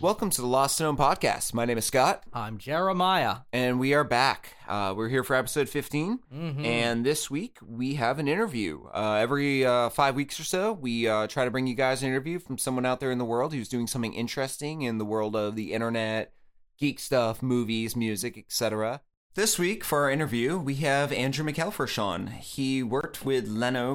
Welcome to the Lost Stone podcast. My name is Scott, I'm Jeremiah. and we are back. Uh, we're here for episode 15, and this week we have an interview. Uh, every uh, five weeks or so, we uh, try to bring you guys an interview from someone out there in the world who's doing something interesting in the world of the internet, geek stuff, movies, music, etc. This week, for our interview, we have Andrew McElfresh on. He worked with Leno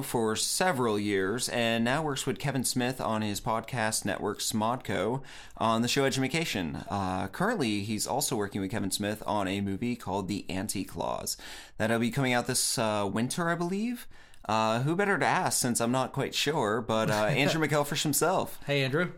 for several years and now works with Kevin Smith on his podcast network Smodco on the show Education. Uh, currently, he's also working with Kevin Smith on a movie called The Anti Claus that'll be coming out this uh, winter, I believe. Uh, who better to ask since I'm not quite sure, but uh, Andrew McElfresh himself. Hey, Andrew.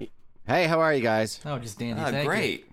Hey, how are you guys? Oh, just dandy. Ah, Thank you.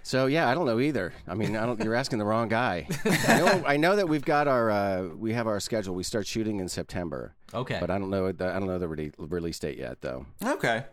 Great. So yeah, I don't know either. I mean, I don't. You're asking the wrong guy. I know, I know that we've got our uh, we have our schedule. We start shooting in September, Okay. but I don't know. The, I don't know the re- release date yet, though. Okay.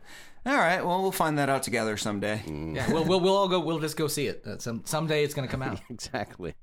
All right. Well, we'll find that out together someday. yeah, we'll, we'll we'll all go. We'll just go see it. Uh, some someday it's gonna come out. Exactly.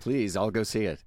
Please, I'll go see it.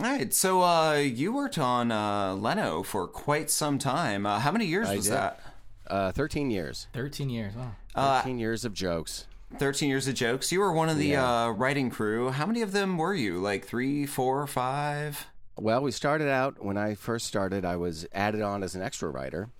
All right. So uh, you worked on uh, Leno for quite some time. Uh, how many years I was did. that? Uh, Thirteen years. Thirteen years. Wow. Uh, Thirteen years of jokes. 13 years of jokes. You were one of the Yeah. uh, writing crew. How many of them were you? Like three, four, five? Well, we started out when I first started. I was added on as an extra writer,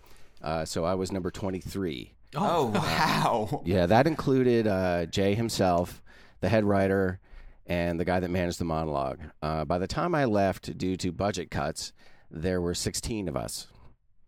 uh, so I was number twenty-three. Oh, wow. Yeah, that included uh, Jay himself, the head writer, and the guy that managed the monologue. Uh, by the time I left, due to budget cuts, there were 16 of us.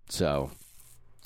So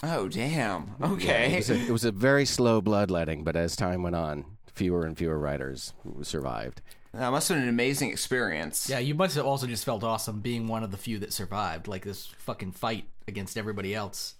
Oh, damn. yeah, Okay. it, was a, it was a very slow bloodletting, but as time went on, fewer and fewer writers survived. that must have been an amazing experience. Yeah, you must have also just felt awesome being one of the few that survived, like this fucking fight against everybody else.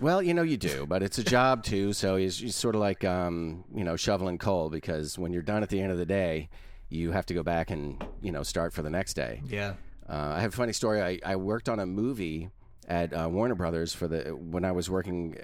Well, you know you do, but it's a job too. So it's, it's sort of like um, you know shoveling coal because when you're done at the end of the day, you have to go back and you know start for the next day. Yeah. Uh, I have a funny story. I, I worked on a movie at uh, Warner Brothers for the when I was working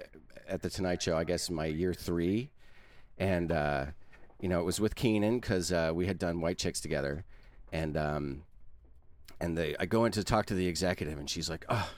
at the Tonight Show. I guess in my year three, and uh, you know it was with Keenen because uh, we had done White Chicks together, and um, and they I go in to talk to the executive, and she's like, "Oh,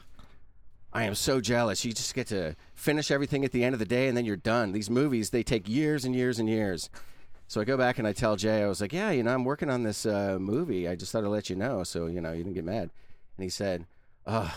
I am so jealous. You just get to finish everything at the end of the day, and then you're done. These movies they take years and years and years." So I go back and I tell Jay, I was like, "Yeah, you know, I'm working on this uh, movie. I just thought I'd let you know, so you know, you didn't get mad." And he said, "Oh,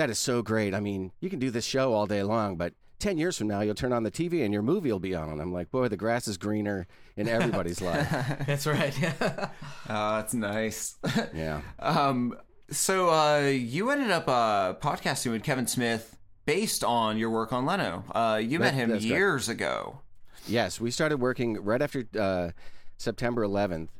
that is so great. I mean, you can do this show all day long, but ten years from now, you'll turn on the TV and your movie will be on." And I'm like, "Boy, the grass is greener in everybody's life." That's right. Oh, that's nice. Yeah. um, so uh, you ended up uh, podcasting with Kevin Smith based on your work on Leno. Uh, you met him that's correct. years ago. Yes, we started working right after uh, September 11th.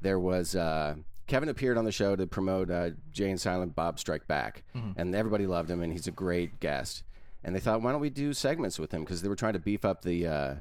There was uh, Kevin appeared on the show to promote uh, Jay and Silent Bob Strike Back, and everybody loved him, and he's a great guest. And they thought, why don't we do segments with him? Because they were trying to beef up the uh,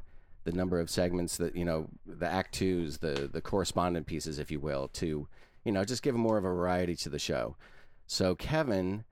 the number of segments that you know, the act twos, the the correspondent pieces, if you will, to you know, just give more of a variety to the show. So Kevin,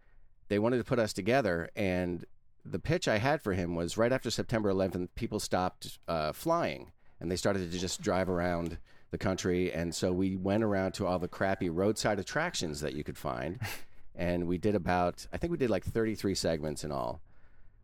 they wanted to put us together, and the pitch I had for him was right after September 11th, people stopped uh, flying and they started to just drive around the country. And so we went around to all the crappy roadside attractions that you could find. and we did about, I think we did like 33 segments in all.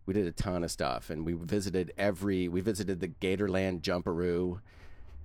We did a ton of stuff. And we visited every, we visited the Gatorland Jumperoo,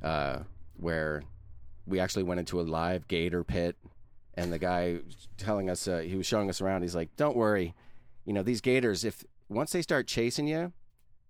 uh, where we actually went into a live gator pit. And the guy telling us, uh, he was showing us around. He's like, don't worry. You know, these gators, if once they start chasing you,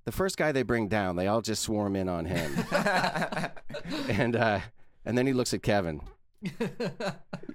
the first guy they bring down, they all just swarm in on him. and uh, and then he looks at Kevin.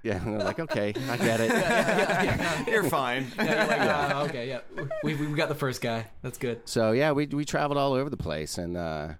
yeah, and they're like, okay, I get it. You're fine. Yeah, you're like, "Ah, okay, yeah. We we got the first guy. That's good. So yeah, we we traveled all over the place, and uh,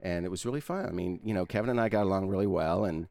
and it was really fun. I mean, you know, Kevin and I got along really well, and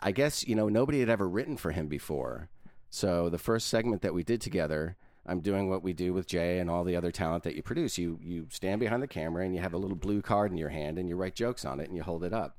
I guess you know nobody had ever written for him before. So the first segment that we did together, I'm doing what we do with Jay and all the other talent that you produce. You you stand behind the camera and you have a little blue card in your hand and you write jokes on it and you hold it up.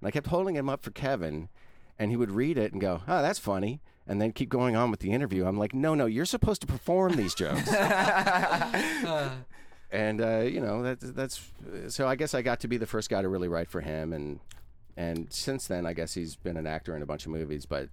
And I kept holding him up for Kevin, and he would read it and go, "Oh, that's funny," and then keep going on with the interview. I'm like, "No, no, you're supposed to perform these jokes." and uh, you know that's that's so I guess I got to be the first guy to really write for him, and and since then I guess he's been an actor in a bunch of movies, but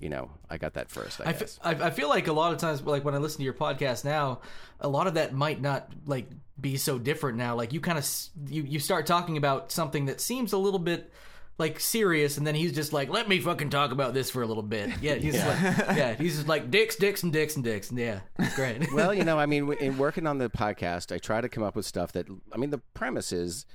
you know I got that first. I, I, guess. fe- I I feel like a lot of times, like when I listen to your podcast now, a lot of that might not like be so different now. Like you kind of you you start talking about something that seems a little bit like serious, and then he's just like, "Let me fucking talk about this for a little bit." Yeah, he's yeah. like, yeah, he's just like dicks, dicks, and dicks and dicks, and yeah, it's great. well, you know, I mean, in working on the podcast, I try to come up with stuff that I mean, the premise is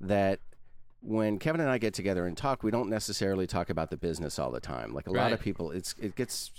that when Kevin and I get together and talk, we don't necessarily talk about the business all the time. Like a lot of people, it's it gets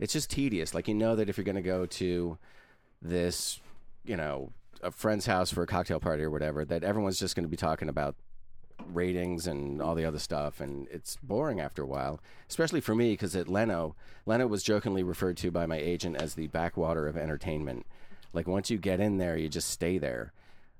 it's just tedious. Like you know that if you're going to go to this, you know, a friend's house for a cocktail party or whatever, that everyone's just going to be talking about ratings and all the other stuff, and it's boring after a while. Especially for me, because at Leno, Leno was jokingly referred to by my agent as the backwater of entertainment. Like once you get in there, you just stay there.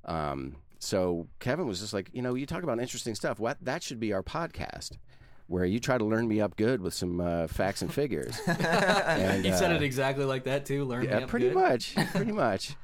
Um, so Kevin was just like, you know, you talk about interesting stuff. What that should be our podcast, where you try to learn me up good with some uh, facts and figures. and, he said uh, it exactly like that too. Learn me up pretty good. much, pretty much.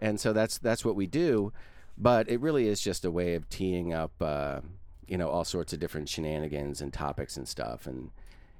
And so that's that's what we do, but it really is just a way of teeing up, uh, you know, all sorts of different shenanigans and topics and stuff. And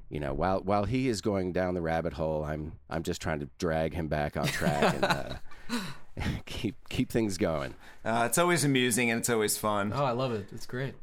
you know, while while he is going down the rabbit hole, I'm I'm just trying to drag him back on track and uh, keep keep things going. Uh, it's always amusing and it's always fun. Oh, I love it. It's great.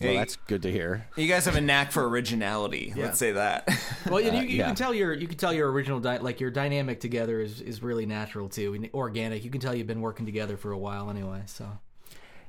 Well, that's good to hear. You guys have a knack for originality. Yeah. Let's say that. Well, you, you, you yeah. can tell your you can tell your original di- like your dynamic together is, is really natural too, and organic. You can tell you've been working together for a while anyway. So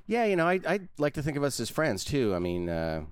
Yeah, you know, I I like to think of us as friends too. I mean, uh,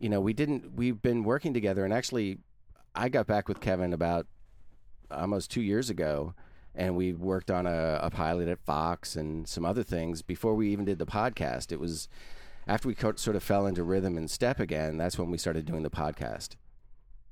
you know, we didn't we've been working together, and actually, I got back with Kevin about almost two years ago, and we worked on a, a pilot at Fox and some other things before we even did the podcast. It was after we co- sort of fell into rhythm and step again. That's when we started doing the podcast.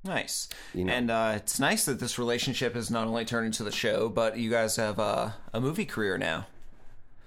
nice. You know. And uh, it's nice that this relationship has not only turned into the show, but you guys have uh, a movie career now.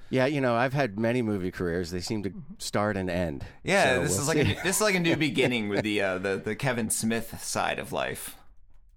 Yeah, you know, I've had many movie careers. They seem to start and end. Yeah, So this we'll is like a, this is like a new beginning with the uh, the the Kevin Smith side of life.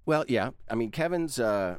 Well, yeah. I mean, Kevin's, uh,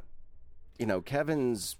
you know, Kevin's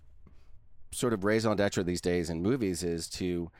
sort of raison d'etre these days in movies is to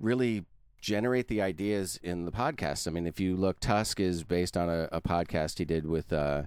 really generate the ideas in the podcast. I mean, if you look, Tusk is based on a, a podcast he did with uh,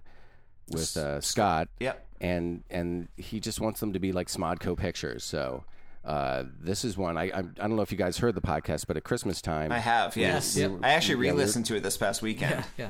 with uh, Scott, Yep. and and he just wants them to be like Smodco pictures. So. Uh, this is one I, I I don't know if you guys heard the podcast, but at Christmas time, I have. Yes. Yep. I actually re-listened to it this past weekend. yeah,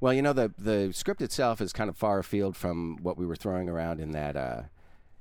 Well, you know the the script itself is kind of far afield from what we were throwing around in that uh,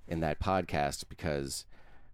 in that podcast because,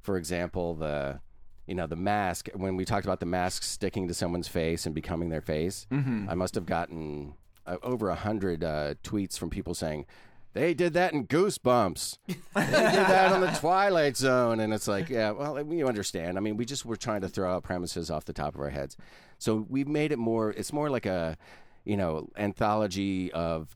for example, the you know the mask when we talked about the mask sticking to someone's face and becoming their face, I must have gotten uh, over a hundred uh, tweets from people saying. They did that in Goosebumps. they did that on the Twilight Zone, and it's like, yeah, well, you understand. I mean, we just were trying to throw out premises off the top of our heads, so we've made it more. It's more like a, you know, anthology of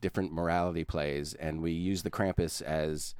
different morality plays, and we use the Krampus as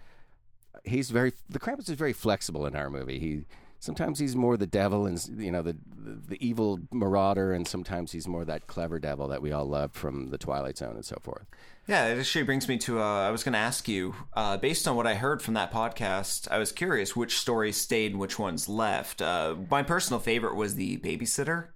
he's very the Krampus is very flexible in our movie. He sometimes he's more the devil and you know the, the evil marauder, and sometimes he's more that clever devil that we all loved from the Twilight Zone and so forth. Yeah, it actually brings me to. Uh, I was going to ask you, uh, based on what I heard from that podcast, I was curious which stories stayed and which ones left. Uh, my personal favorite was the babysitter.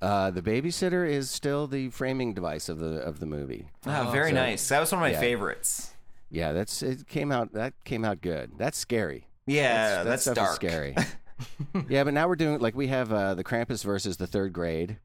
Uh, the babysitter is still the framing device of the of the movie. Ah, very so- nice. That was one of my yeah. favorites. Yeah, that's it came out that came out good. That's scary. Yeah, that that's stuff dark. Scary. yeah, but now we're doing like we have uh, the Krampus versus the third grade,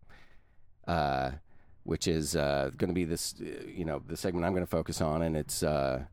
uh, which is uh, going to be this, uh, you know, the segment I'm going to focus on, and it's uh,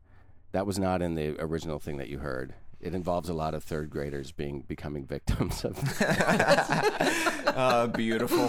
that was not in the original thing that you heard. It involves a lot of third graders being becoming victims of. Uh, beautiful.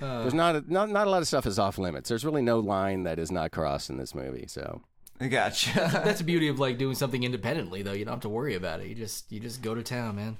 There's not a, not not a lot of stuff is off limits. There's really no line that is not crossed in this movie. So gotcha. that's the beauty of like doing something independently though. You don't have to worry about it. You just you just go to town, man.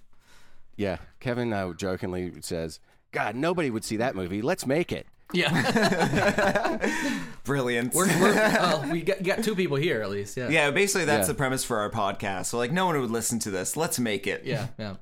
yeah, Kevin uh, jokingly says, "God, nobody would see that movie. Let's make it." Yeah, Brilliant. we're, we're well, we got, got two people here at least. Yeah, yeah, basically that's Yeah. the premise for our podcast. So like, no one would listen to this. Let's make it. yeah, yeah.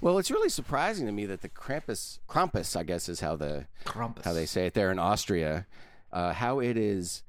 Well, it's really surprising to me that the Krampus, Krampus, I guess is how the Krampus. how they say it there in Austria, uh, how it is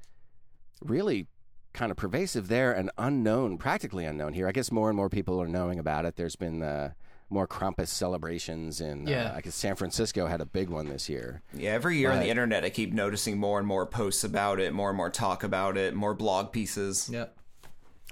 really kind of pervasive there and unknown, practically unknown here. I guess more and more people are knowing about it. There's been uh, more Krampus celebrations in, Yeah. uh, I guess San Francisco had a big one this year. Yeah, every year on the internet, I keep noticing more and more posts about it, more and more talk about it, more blog pieces. Yep.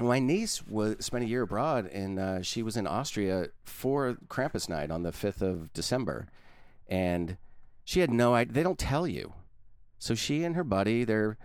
My niece was spent a year abroad, and uh, she was in Austria for Krampus night on the fifth of December, and she had no idea. They don't tell you, so she and her buddy they're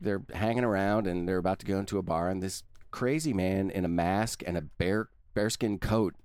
they're hanging around, and they're about to go into a bar, and this crazy man in a mask and a bear bearskin coat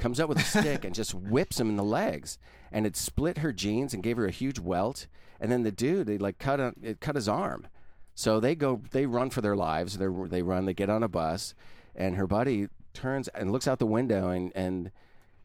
comes up with a stick and just whips him in the legs, and it split her jeans and gave her a huge welt, and then the dude they like cut a, it cut his arm. So they go, they run for their lives. They they run. They get on a bus, and her buddy turns and looks out the window and and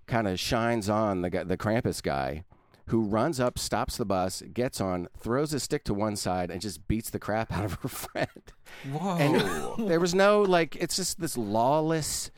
kind of shines on the guy, the Krampus guy, who runs up, stops the bus, gets on, throws his stick to one side, and just beats the crap out of her friend. Whoa. And there was no like, it's just this lawless,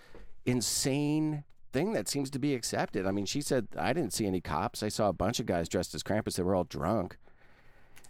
insane thing that seems to be accepted. I mean, she said I didn't see any cops. I saw a bunch of guys dressed as Krampus. They were all drunk.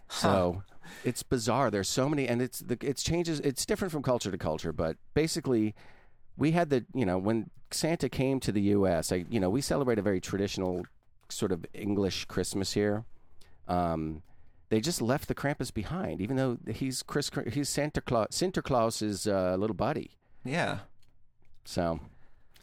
So it's bizarre. There's so many, and it's the it's changes. It's different from culture to culture, but basically, we had the you know when Santa came to the U.S. I you know we celebrate a very traditional sort of English Christmas here. Um, they just left the Krampus behind, even though he's Chris. He's Santa Claus. Santa Claus's uh, little buddy. yeah. So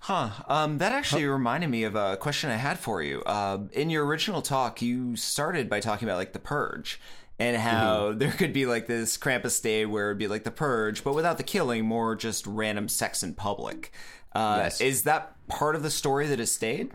Huh. Um, that actually reminded me of a question I had for you. Uh, in your original talk, you started by talking about like the purge and how there could be like this Krampus day where it'd be like the purge, but without the killing, more just random sex in public. Uh, Yes. Is that part of the story that has stayed?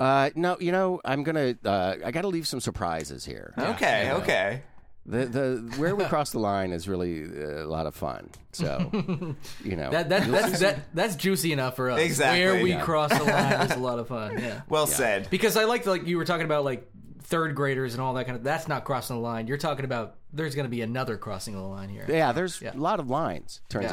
uh, no, you know I'm gonna. Uh, I got to leave some surprises here. Okay, okay. The the where we cross the line is really uh, a lot of fun. So you know That, that, that's, that, that's juicy enough for us. Exactly, Where we yeah. cross the line is a lot of fun. Yeah. Well said. Because I like, like you were talking about, like third graders and all that kind of. That's not crossing the line. You're talking about there's going to be another crossing of the line here. Yeah, there's a lot of lines, turns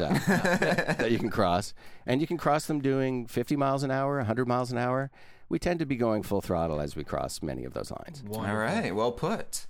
Yeah. out, that you can cross. And you can cross them doing 50 miles an hour, 100 miles an hour. We tend to be going full throttle as we cross many of those lines. All right, well put.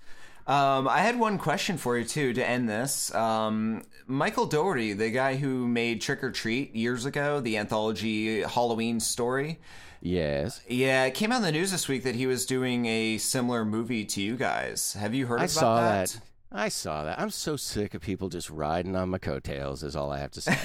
Um, I had one question for you too to end this. Um, Michael Dougherty, the guy who made Trick or Treat years ago, the anthology Halloween story. Yes. Yeah, it came out in the news this week that he was doing a similar movie to you guys. Have you heard I about saw that? that. I saw that. I'm so sick of people just riding on my coattails, is all I have to say.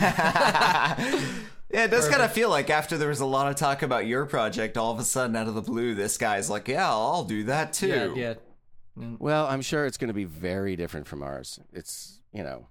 Yeah, it does kind of feel like after there was a lot of talk about your project, all of a sudden, out of the blue, this guy's like, "Yeah, I'll do that too." Yeah. Yeah. Well, I'm sure it's going to be very different from ours. It's, you know,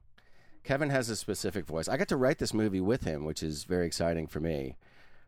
Kevin has a specific voice. I got to write this movie with him, which is very exciting for me.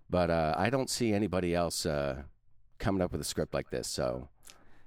But uh, I don't see anybody else uh, coming up with a script like this. So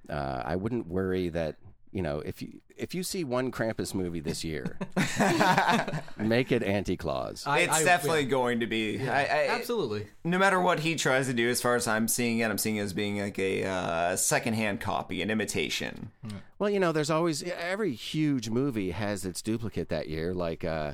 uh, I wouldn't worry that, you know, if you if you see one Krampus movie this year, make it Anti Claus. I- It's I- definitely going to be. I, I, Absolutely. no matter what he tries to do, as far as I'm seeing it, I'm seeing it as being like a uh, secondhand copy, an imitation. Well, you know, there's always every huge movie has its duplicate that year, like uh,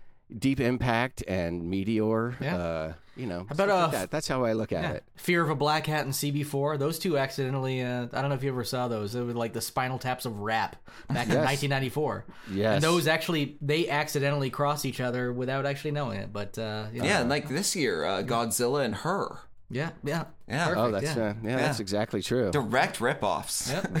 Deep Impact and Meteor. Yeah. Uh, you know, about, stuff like uh, that. That's how I look at Yeah. it. Fear of a Black Hat and CB4. Those two accidentally. Uh, I don't know if you ever saw those. They were like the Spinal Taps of rap back in 1994. Yes. And those actually they accidentally cross each other without actually knowing it. But uh, you know, Yeah, and like this year, uh, Godzilla and her. yeah, yeah, Yeah. Perfect, Oh, that's yeah. Uh, yeah, that's exactly true. Direct ripoffs. Yep.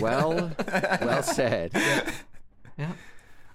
Well, well said. yeah.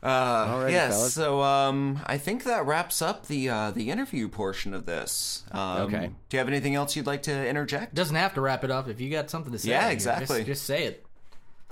Uh, Alrighty, yes. fellas. So um, I think that wraps up the uh, the interview portion of this. Um, Okay. Do you have anything else you'd like to interject? Doesn't have to wrap it up if you got something to say. Yeah, exactly. Just, just say it.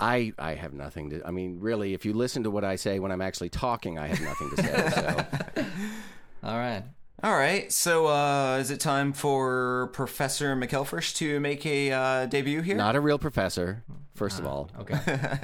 I I have nothing to. I mean, really, if you listen to what I say when I'm actually talking, I have nothing to say. So All right. All right. So uh, is it time for Professor McElfresh to make a uh, debut here? not a real professor, first of all. Okay.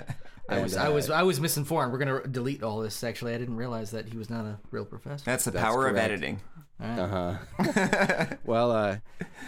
I was, And, I uh, was I was misinformed. We're gonna delete all this. Actually, I didn't realize that he was not a real professor. That's the That's power of correct. editing. Uh huh. well, uh,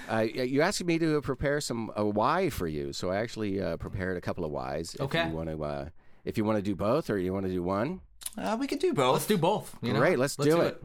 I, you asked me to prepare some a why for you, so I actually uh, prepared a couple of whys. Okay. If you want to, uh, if you want to do both, or you want to do one. Uh, we could do both. Let's do both. You know? Great, let's do it.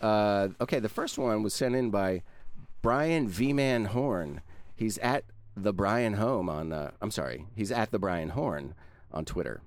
Uh, okay, the first one was sent in by Brian V Man Horn. He's at the Brian Home on. Uh, I'm sorry, he's at the Brian Horn on Twitter.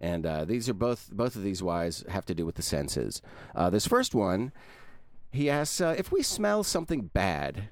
And uh, these are both both of these whys have to do with the senses. Uh, this first one, he asks uh, if we smell something bad,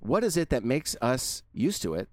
what is it that makes us used to it,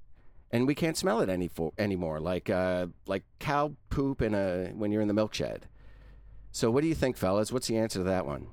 and we can't smell it any for, anymore? Like uh, like cow poop in a when you're in the milk shed. So what do you think, fellas? What's the answer to that one?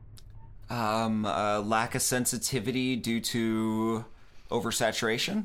Um, uh, lack of sensitivity due to oversaturation.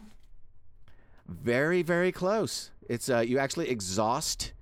Very very close. It's uh, you actually exhaust.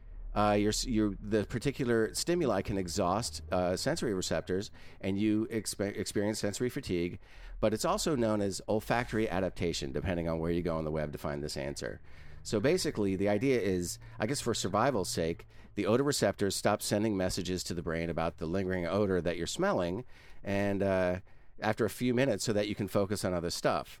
Uh, your, your the particular stimuli can exhaust uh, sensory receptors, and you expe- experience sensory fatigue. But it's also known as olfactory adaptation, depending on where you go on the web to find this answer. So basically, the idea is, I guess, for survival's sake, the odor receptors stop sending messages to the brain about the lingering odor that you're smelling, and uh, after a few minutes, so that you can focus on other stuff.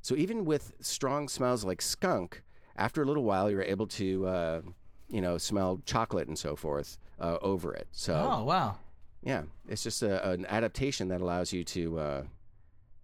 So even with strong smells like skunk, after a little while, you're able to, uh, you know, smell chocolate and so forth uh, over it. So Oh wow. yeah, it's just a, an adaptation that allows you to uh,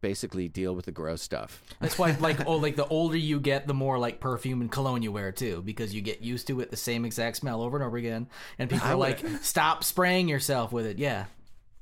basically deal with the gross stuff. That's why, like, oh, like the older you get, the more like perfume and cologne you wear too, because you get used to it, the same exact smell over and over again, and people are like, "Stop spraying yourself with it." Yeah,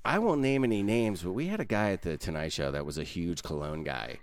I won't name any names, but we had a guy at the Tonight Show that was a huge cologne guy.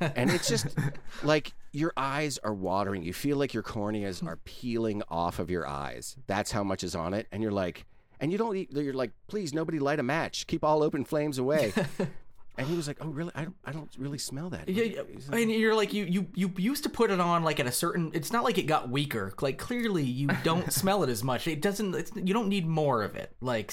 and it's just like your eyes are watering. You feel like your corneas are peeling off of your eyes. That's how much is on it. And you're like, and you don't, eat, you're like, please, nobody light a match. Keep all open flames away. and he was like, oh, really? I don't, I don't really smell that. yeah. yeah. And you're like, you you you used to put it on like at a certain. It's not like it got weaker. Like clearly, you don't smell it as much. It doesn't. It's, you don't need more of it. Like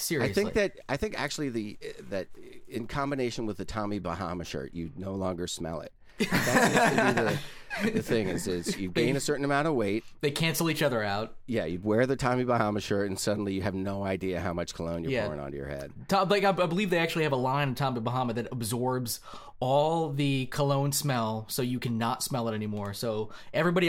seriously, I think that I think actually the that in combination with the Tommy Bahama shirt, you no longer smell it. That seems to be the, the thing is, is you gain a certain amount of weight. they cancel each other out. Yeah, you wear the Tommy Bahama shirt, and suddenly you have no idea how much cologne you're Yeah. pouring onto your head. Tom, like I, I believe they actually have a line in Tommy Bahama that absorbs all the cologne smell, so you cannot smell it anymore. So everybody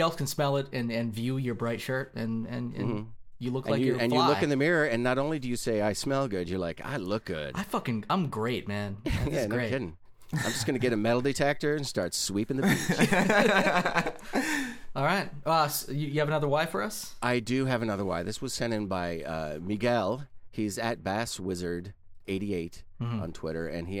else can smell it and, and view your bright shirt, and and, and you look Mm-hmm. And like you you're a and you look in the mirror, and not only do you say I smell good, you're like I look good. I fucking, I'm great, man. Yeah, no great. kidding. I'm just gonna get a metal detector and start sweeping the beach. All right, uh, so you, you have another Y for us? I do have another why. This was sent in by uh, Miguel. He's at Bass Wizard 88 Mm-hmm. on Twitter, and he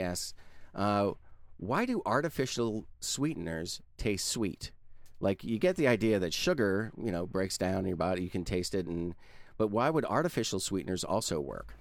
asks, uh, "Why do artificial sweeteners taste sweet? Like you get the idea that sugar, you know, breaks down in your body, you can taste it, and but why would artificial sweeteners also work?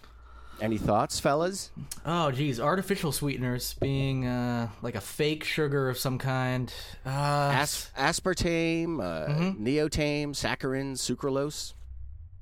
Any thoughts, fellas? Oh, geez, artificial sweeteners being uh, like a fake sugar of some kind. Uh, As- aspartame, uh, Mm-hmm. neotame, saccharin, sucralose.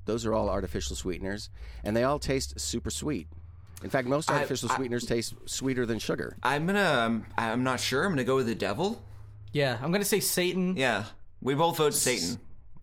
Those are all artificial sweeteners, and they all taste super sweet. In fact, most artificial sweeteners taste sweeter than sugar. I'm gonna. Um, I'm not sure. I'm gonna go with the devil. yeah, I'm gonna say Satan. Yeah, we both vote Satan.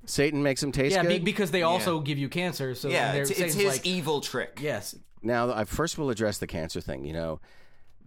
Satan makes them taste Yeah, be, good. because they also give you cancer. So Yeah, it's, it's his like, evil trick. Yes, now, I first will address the cancer thing. You know,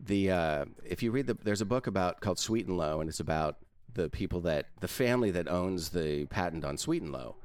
the uh, if you read the there's a book about called Sweet and Low, and it's about the people that the family that owns the patent on Sweet and Low.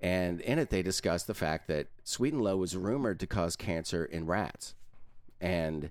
And in it, they discuss the fact that Sweet and Low was rumored to cause cancer in rats. And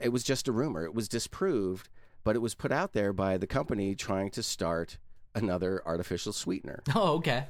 it was just a rumor. It was disproved, but it was put out there by the company trying to start another artificial sweetener. Oh, okay.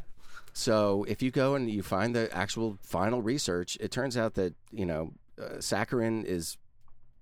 So if you go and you find the actual final research, it turns out that you know uh, saccharin is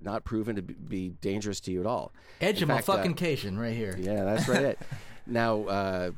not proven to be- be dangerous to you at all. Edge In of my fact, uh, fucking cation right here. Yeah, that's right. it. Now, uh,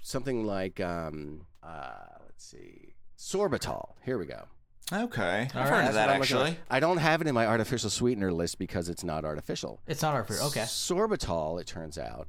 something like um, uh, let's see, sorbitol. Here we go. Okay, I've right, heard of that what I'm looking actually. I don't have it in my artificial sweetener list because it's not artificial. It's not artificial. Okay. Sorbitol, it turns out,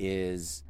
is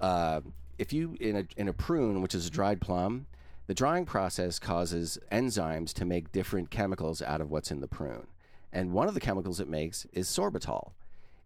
uh, if you in a in a prune, which is a dried plum, the drying process causes enzymes to make different chemicals out of what's in the prune, and one of the chemicals it makes is sorbitol.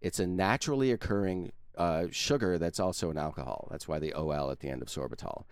It's a naturally occurring uh, sugar that's also an alcohol. That's why the OL at the end of sorbitol.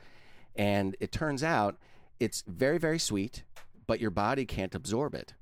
And it turns out it's very very sweet, but your body can't absorb it.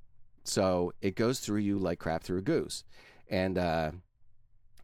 So it goes through you like crap through a goose. And uh,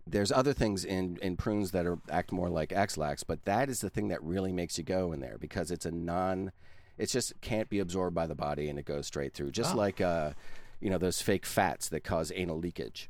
there's other things in, in prunes that are act more like Ex-Lax, but that is the thing that really makes you go in there because it's a non, it just can't be absorbed by the body and it goes straight through, just like uh, you know those fake fats that cause anal leakage.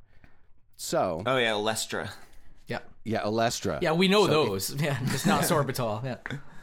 So Oh yeah, Lestra. Yeah. Yeah, Olestra. Yeah, we know So- those. Yeah, it's not sorbitol. Yeah.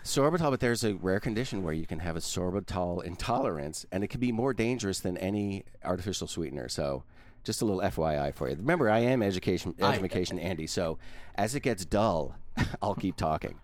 Sorbitol, but there's a rare condition where you can have a sorbitol intolerance, and it can be more dangerous than any artificial sweetener. So, just a little FYI for you. Remember, I am education education Andy. So, as it gets dull, I'll keep talking.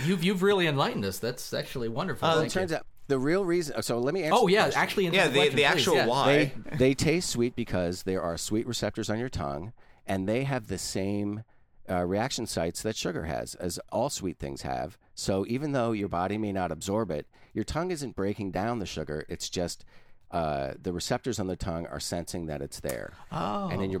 You've you've really enlightened us. That's actually wonderful. Well, it Thank you. turns out the real reason. So let me answer. Oh yeah, question. actually, answer Yeah, the, the, question, the actual Yeah. why. they they taste sweet because there are sweet receptors on your tongue, and they have the same uh, reaction sites that sugar has, as all sweet things have. So even though your body may not absorb it, your tongue isn't breaking down the sugar. It's just uh, the receptors on the tongue are sensing that it's there, Oh. and in your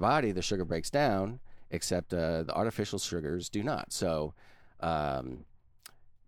body the sugar breaks down, except uh, the artificial sugars do not. So. Um,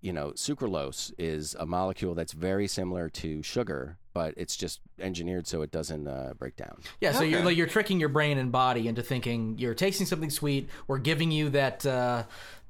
you know, sucralose is a molecule that's very similar to sugar, but it's just engineered so it doesn't uh, break down. Yeah, so you're like you're tricking your brain and body into thinking you're tasting something sweet. We're giving you that, uh,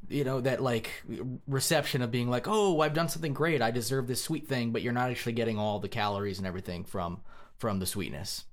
you know, that like reception of being like, oh, I've done something great. I deserve this sweet thing, but you're not actually getting all the calories and everything from from the sweetness.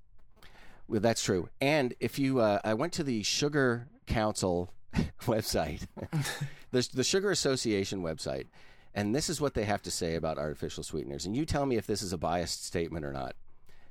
Well, that's true. And if you, uh, I went to the Sugar Council website, the, the Sugar Association website, and this is what they have to say about artificial sweeteners. And you tell me if this is a biased statement or not.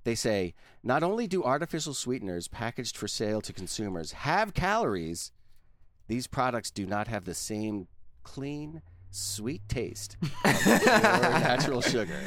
They say not only do artificial sweeteners packaged for sale to consumers have calories, these products do not have the same clean, sweet taste of natural sugar.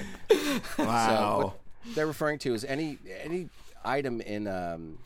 So Wow. what they're referring to is any any item in um,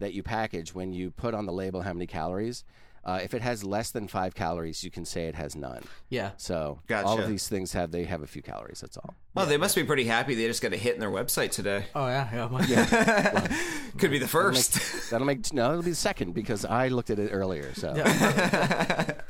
that you package when you put on the label how many calories. Uh, if it has less than five calories, you can say it has none. Yeah. So all of these things have they have a few calories. That's all. well, they must be pretty happy they just got a hit in their website today. Oh yeah, yeah. my- Could be the That'll first. make, that'll make no. It'll be the second because I looked at it earlier. So Yeah,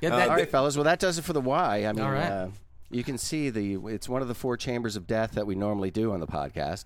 that- all right, fellas. Well, that does it for the why. I mean, All right. uh, you can see the it's one of the four chambers of death that we normally do on the podcast,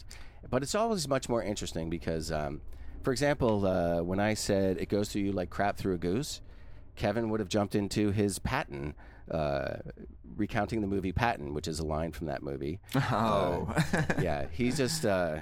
but it's always much more interesting because, um, for example, uh, when I said it goes through you like crap through a goose, Kevin would have jumped into his Patton. Uh, recounting the movie Patton, which is a line from that movie. Oh. yeah, he's just uh,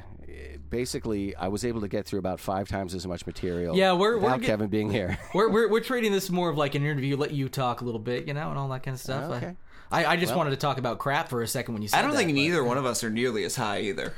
basically. I was able to get through about five times as much material. Yeah, we're- we're without get- Kevin being here. we're, we're we're treating this more of like an interview. Let you talk a little bit, you know, and all that kind of stuff. Okay. I, I just wanted to talk about crap for a second when you said I don't that, think but- neither one of us are nearly as high either.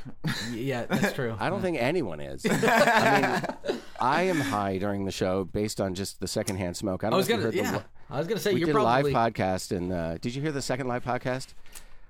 Yeah, that's true. I don't think anyone is. I mean, I am high during the show based on just the secondhand smoke. I, don't I was gonna, yeah. the, I was gonna say we you're did probably. a live podcast, and uh, did you hear the second live podcast?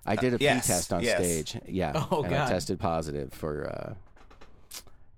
I did a pee yes, test on yes. stage. Yeah, Oh, and God. I tested positive for uh,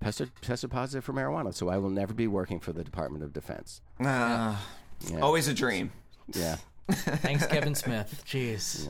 tested tested positive for marijuana. So I will never be working for the Department of Defense. Ah, Yeah. Always a dream. Yeah. Thanks, Kevin Smith. Jeez.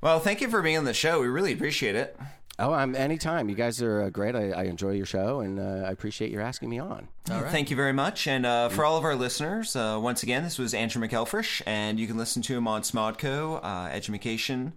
Well, thank you for being on the show. We really appreciate it. Oh, I'm anytime. You guys are uh, great. I, I enjoy your show, and uh, I appreciate your asking me on. Thank you very much. And uh, for all of our listeners, uh, once again, this was Andrew McElfresh, and you can listen to him on Smodco, uh, Education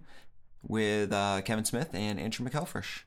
with uh, Kevin Smith and Andrew McElfresh.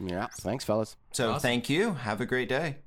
Yeah. Thanks, fellas. So Awesome. thank you. Have a great day.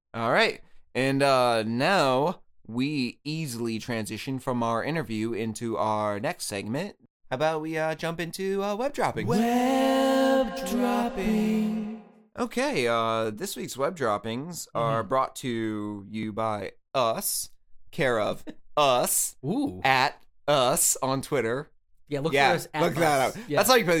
All right. And uh, now we easily transition from our interview into our next segment. How about we uh, jump into uh, web dropping? Web dropping. Okay. Uh, this week's web droppings are brought to you by us, care of us, Ooh. at us on Twitter. Yeah, look yeah, for us. At look that us. up. Yeah. That's like the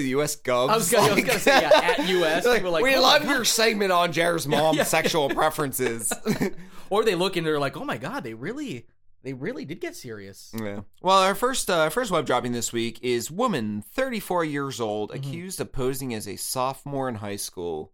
U.S. Gov. I was gonna, I was gonna say yeah, at US. Like, like, we "Oh love your segment on Jared's mom's sexual preferences. Or they look and they're like, oh my god, they really, they really did get serious. yeah. Well, our first uh, first web dropping this week is woman, 34 years old, accused of posing as a sophomore in high school,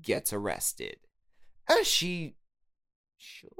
gets arrested. As she should.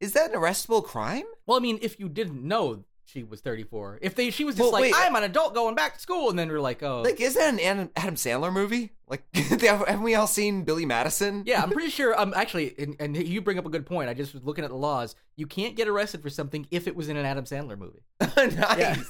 Is that an arrestable crime? Well, I mean, if you didn't know she was 34, if they, she was just Well, like, wait. I'm an adult going back to school, and then we're like, oh, Like, is that an Adam Adam Sandler movie? Like, haven't we all seen Billy Madison? Yeah, I'm pretty sure. Um, actually, and, and you bring up a good point. I just was looking at the laws. You can't get arrested for something if it was in an Adam Sandler movie. nice.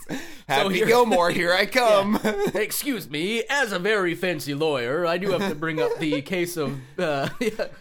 Happy here- Gilmore, here I come. Excuse me, as a very fancy lawyer, I do have to bring up the case of. Uh,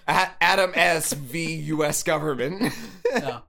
A- Adam S. v. U.S. government. yeah.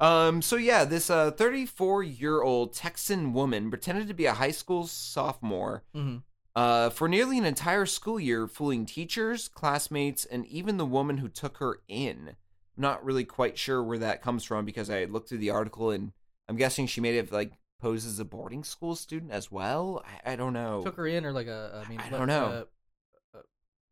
Um. So yeah, this uh 34 year old Texan woman pretended to be a high school sophomore. Mhm. Uh, for nearly an entire school year, fooling teachers, classmates, and even the woman who took her in. not really quite sure where that comes from because I looked through the article and I'm guessing she may have like posed as a boarding school student as well. I, I don't know. Took her in, or like a. I mean, I don't know.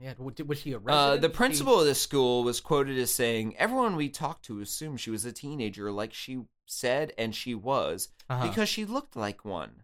Yeah, was she a Uh, the She- principal of this school was quoted as saying, "Everyone we talked to assumed she was a teenager, like she said, and she was, Uh-huh. because she looked like one."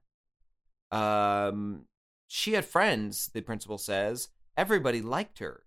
Um, she had friends. The principal says everybody liked her.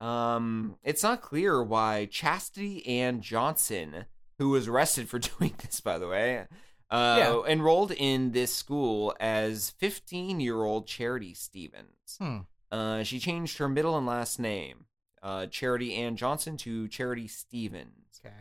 Um, it's not clear why Chastity Ann Johnson, who was arrested for doing this, by the way, uh, Yeah. enrolled in this school as 15-year-old Charity Stevens. Hmm. Uh, she changed her middle and last name, uh, Charity Ann Johnson, to Charity Stevens. Okay.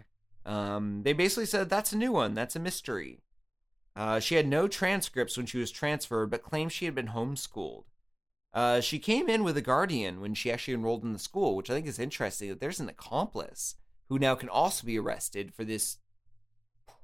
Um, they basically said that's a new one. That's a mystery. Uh, she had no transcripts when she was transferred, but claimed she had been homeschooled. Uh, she came in with a guardian when she actually enrolled in the school, which I think is interesting. That there's an accomplice who now can also be arrested for this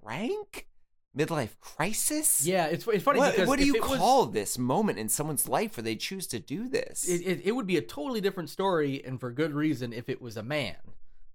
prank, midlife crisis. Yeah, it's it's funny What, because what do you it was- call this moment in someone's life where they choose to do this? it, it, it would be a totally different story and for good reason if it was a man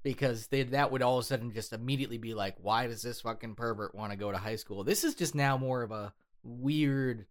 because they, that would all of a sudden just immediately be like why does this fucking pervert want to go to high school this is just now more of a weird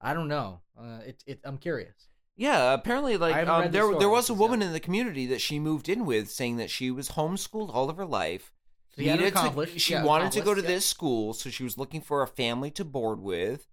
i don't know uh, it, it i'm curious Yeah, apparently, like um, there there was a so- woman in the community that she moved in with, saying that she was homeschooled all of her life. She needed to- accomplish- she yeah, wanted to go to yeah. this school, so she was looking for a family to board with.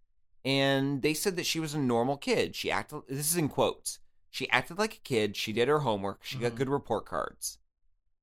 And they said that she was a normal kid. She acted. This is in quotes. She acted like a kid. She did her homework. She got Mhm. good report cards.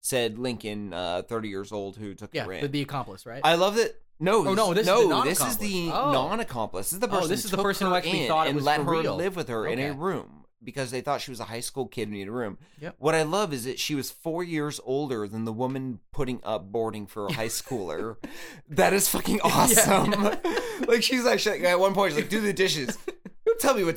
Said Lincoln, uh, thirty years old, who took yeah her in. the, the accomplice right I love that. No, Oh, no, this is no, the this is the non-accomplice. Oh. non-accomplice. This is the Oh, person. this is the person who actually thought it and was let her real. live with her in a room because they thought she was a high school kid who needed a room. Yep. What I love is that she was four years older than the woman putting up boarding for a high schooler. that is fucking awesome. like she's actually at one point she's like, "Do the dishes." Don't tell me what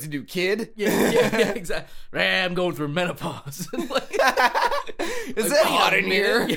to do, kid. yeah yeah, yeah exactly i'm going through menopause Like, is like, it hot in here?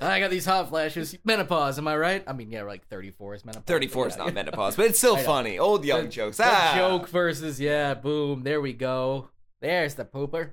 I got these hot flashes. Menopause, am I right? I mean, yeah, like 34 is menopause. 34 is Yeah, not yeah. menopause, but it's still funny. Old young The- jokes. the ah. joke versus yeah, boom. There we go. There's the pooper.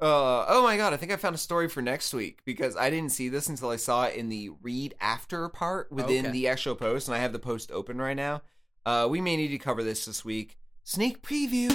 Uh, oh my god, I think I found a story for next week because I didn't see this until I saw it in the read after part within Okay. the actual post, and I have the post open right now. Uh, we may need to cover this this week. Sneak preview.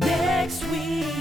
Next week,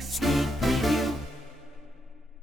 sneak preview.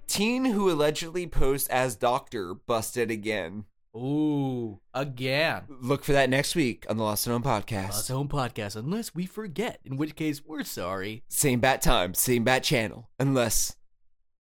Teen who allegedly posed as doctor busted again. Ooh, again. Look for that next week on the Lost and Known podcast. Lost and Home Podcast, unless we forget, in which case we're sorry. Same bat time, same bat channel, unless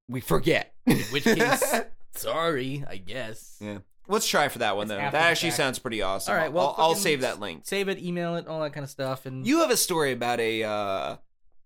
we forget. In which case, sorry, I guess. yeah. Let's try for that one It's though. after That the actually fact. sounds pretty awesome. All right, well, I'll, I'll fucking save that link. Save it, email it, all that kind of stuff. And You have a story about a uh,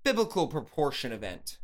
biblical proportion event.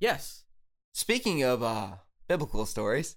yes. Speaking of uh, biblical stories,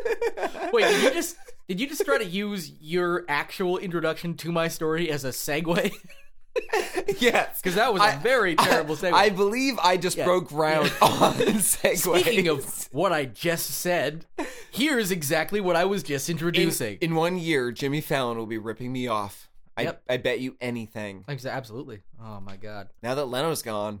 Wait, did you just did you just try to use your actual introduction to my story as a segue? yes, Because that was a I- very terrible segue. I believe I just Yeah. broke ground on segues. Speaking of what I just said, here's exactly what I was just introducing. in one year, Jimmy Fallon will be ripping me off. I, Yep. I bet you anything. Absolutely. Oh my god. Now that Leno's gone,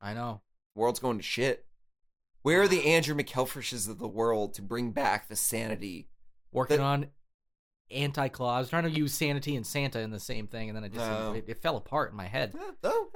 I know. world's going to shit. Where are the Andrew McElfreshes of the world to bring back the sanity? Working The- on anti clause, trying to use sanity and Santa in the same thing, and then it just Oh. it, it fell apart in my head. Oh,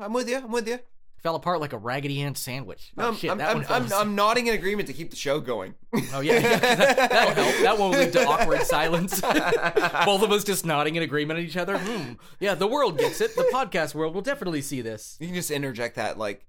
I'm with you. I'm with you. fell apart like a Raggedy Ann sandwich. Oh, I'm, shit, I'm, that I'm, one I'm. I'm nodding in agreement to keep the show going. Oh yeah, yeah that, that'll help. That won't lead to awkward silence. Both of us just nodding in agreement at each other. Hmm. Yeah, the world gets it. The podcast world will definitely see this. You can just interject that like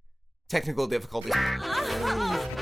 technical difficulties.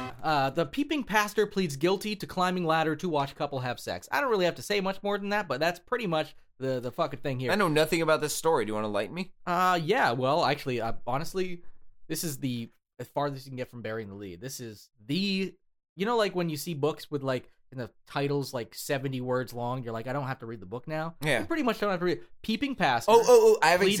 Uh, the peeping pastor pleads guilty to climbing ladder to watch couple have sex. I don't really have to say much more than that, but that's pretty much the the fucking thing here. I know nothing about this story. Do you want to lighten me? Uh, yeah. Well, actually, uh, honestly, this is the as farthest you can get from burying the lead. This is the, you know, like when you see books with like in the titles like seventy words long, you're like, I don't have to read the book now. Yeah. You pretty much don't have to read. Peeping pastor. Oh, oh, oh! I have Pleads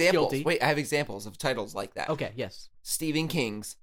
examples. guilty. Wait, I have examples of titles like that. Okay. Yes, Stephen King's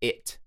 It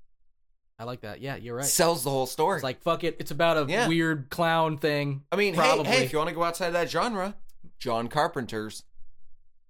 I like that. Yeah, you're right. sells the whole story. It's like fuck it. It's about a Yeah. weird clown thing. I mean, hey, probably hey, if you want to go outside of that genre, John Carpenter's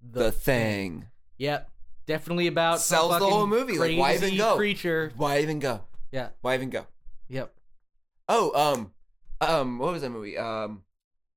The Thing. Yep. definitely about some Sells the fucking whole movie. Like, why even crazy go? Creature. Why even go? Yeah. Why even go? Yep. Oh, um, um, what was that movie? Um,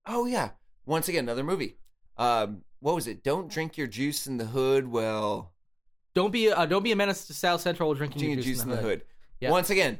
oh yeah, once again another movie. Um, what was it? Don't drink your juice in the hood. Well, Don't be uh, don't be a menace to South Central drinking drinking your your juice in the hood. Yeah. Once again,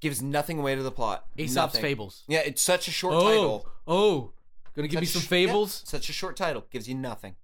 gives nothing away to the plot. Aesop's Nothing. Fables. Yeah, it's such a short Oh, title. oh, gonna give me some fables. yeah, such a short title gives you nothing.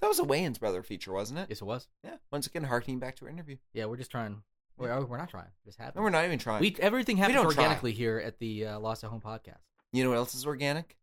That was a Wayans brother feature, wasn't it? Yes, it was. Yeah. Once again, harkening back to our interview. Yeah, we're just trying. We're, oh, we're not trying. It just No, we're not even trying. We everything happens don't organically here at the uh, Lost at Home podcast. you know what else is organic?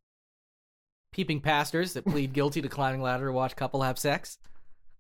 Peeping pastors that plead guilty to climbing ladder to watch couple have sex.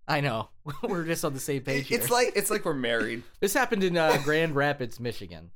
I know. we're just on the same page here. It's like it's like we're married. this happened in uh, Grand Rapids, Michigan.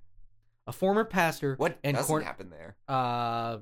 A former pastor What and doesn't corn- happen there? uh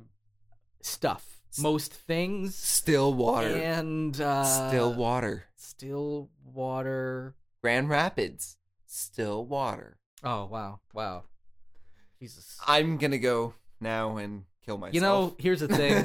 stuff, most things, Still water. and uh, still water. still water. Grand Rapids. Still water. Oh wow, wow, Jesus. I'm gonna go now and kill myself. You know, here's the thing.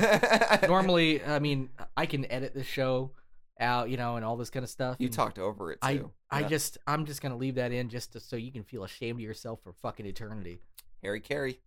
Normally, I mean, I can edit this show out, you know, and all this kind of stuff. you and talked over it I, too. I Yeah. just, I'm just gonna leave that in just to, so you can feel ashamed of yourself for fucking eternity. Harry Carey.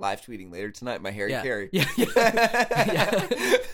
Live tweeting later tonight. My Harry yeah. Carey. Yeah, yeah. yeah.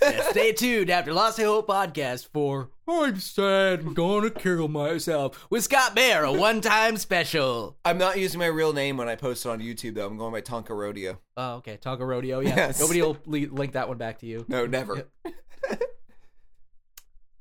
Yeah, Stay tuned after Lost Hope podcast for I'm sad, I'm gonna kill myself with Scott Bear, a one-time special. I'm not using my real name when I post it on YouTube though. I'm going by Tonka Rodeo. Oh, okay, Tonka Rodeo. Yeah, Yes. nobody will link that one back to you. No, never.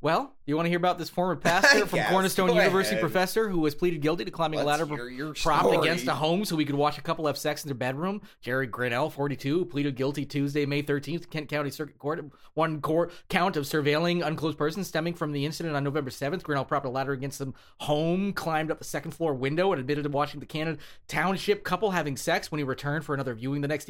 Well, you want to hear about this former pastor from Yes, Cornerstone go University ahead. professor who was pleaded guilty to climbing a Let's ladder hear propped story. against a home so he could watch a couple have sex in their bedroom. Jerry Grinnell, 42, pleaded guilty Tuesday, May 13th, Kent County Circuit Court. One court count of surveilling unclosed persons stemming from the incident on November 7th. Grinnell propped a ladder against some home, climbed up the second floor window, and admitted to watching the Cannon Township couple having sex. When he returned for another viewing the next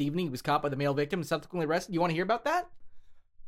evening, he was caught by the male victim and subsequently arrested. You want to hear about that?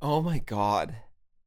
Oh my god.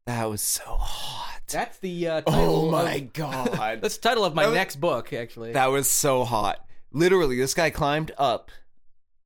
That was so hot. That's the uh, title. Oh my of- god. That's the title of my was- next book, actually. that was so hot. Literally, this guy climbed up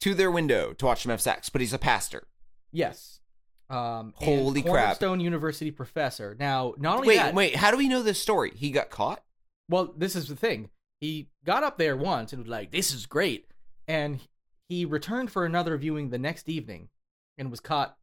to their window to watch them have sex, but he's a pastor. Yes. Um, Holy crap. Cornerstone University professor. Now, not only Wait, that, wait, how do we know this story? He got caught? well, this is the thing. He got up there once and was like, "This is great," and he returned for another viewing the next evening, and was caught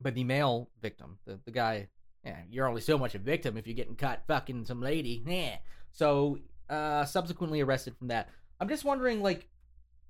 by the male victim, the the guy. Yeah, you're only so much a victim if you're getting caught fucking some lady. Yeah. So, uh, subsequently arrested from that. I'm just wondering, like,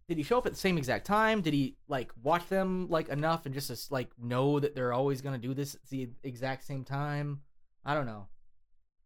did he show up at the same exact time? Did he like watch them like enough and just like know that they're always gonna do this at the exact same time? I don't know.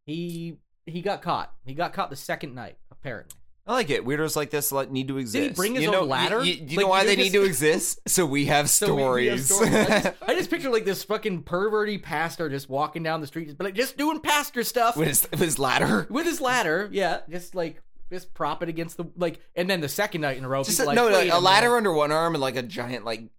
He he got caught. He got caught the second night, apparently. I like it. Weirdos like this need to exist. bring his you own know, ladder? You, you Like, know why they just- need to exist? So we have So we- we have stories. stories. I, just, I just picture like this fucking perverty pastor just walking down the street, just, but like just doing pastor stuff with, his, with his ladder. with his ladder. Yeah, just like just prop it against the like, and then the second night in a row, Just a, like, no, like, a ladder under one arm and like a giant like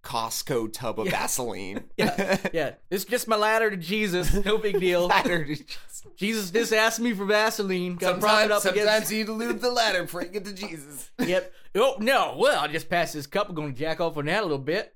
Costco tub of Vaseline. Yeah, yeah. It's just my ladder to Jesus. No big deal. ladder. to just- Jesus just asked me for Vaseline. Got to prop it Sometimes, up sometimes you lube the ladder before you get to Jesus. Yep. Oh no. Well, I just passed this cup. I'm going to jack off on that a little bit.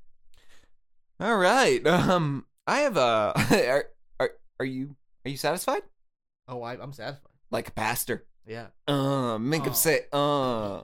All right. Um, I have a. Are, are are you are you satisfied? Oh, I, I'm satisfied. Like a pastor. Yeah. Uh, make him Oh. say uh.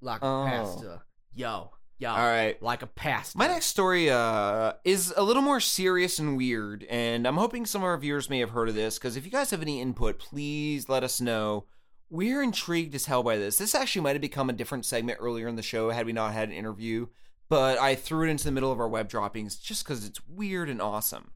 Like a Oh. pasta. Yo. Yo. All right. Like a pasta. My next story uh, is a little more serious and weird, and I'm hoping some of our viewers may have heard of this, because if you guys have any input, please let us know. We're intrigued as hell by this. This actually might have become a different segment earlier in the show had we not had an interview, but I threw it into the middle of our web droppings just because it's weird and awesome.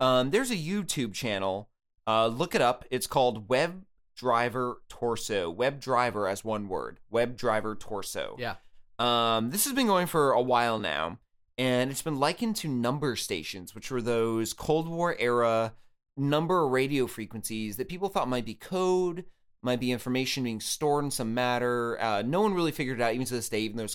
Um, there's a YouTube channel. Uh, look it up. It's called Web Driver Torso. Web Driver as one word. Web Driver Torso. Yeah. Um, this has been going for a while now, and it's been likened to number stations, which were those Cold War era number radio frequencies that people thought might be code, might be information being stored in some matter. Uh, no one really figured it out, even to this day, even though there's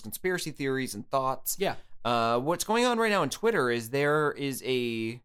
conspiracy theories and thoughts. Yeah. Uh, what's going on right now on Twitter is there is a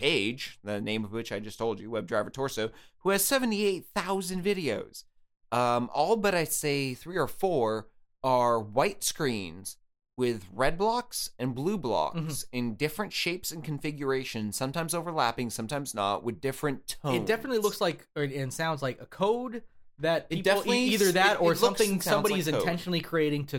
page, the name of which I just told you, WebDriver Torso, who has 78,000 videos. Um, all but I'd say three or four are white screens with red blocks and blue blocks in different shapes and configurations, sometimes overlapping, sometimes not, with different tones. It definitely looks like and sounds like a code that It definitely- either that it- or it something somebody like is code. intentionally creating to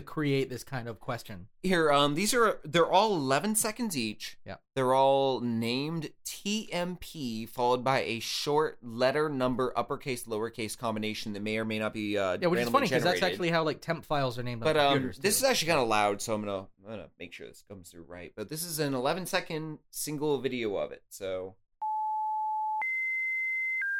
create this kind of question. Here, um, these are they're all 11 seconds each. Yeah. They're all named TMP, followed by a short letter number uppercase lowercase combination that may or may not be uh, Yeah, which is funny because that's actually how like temp files are named on But um, this too. is actually kind of loud, so I'm gonna I'm gonna make sure this comes through right. But this is an 11 second single video of it, so.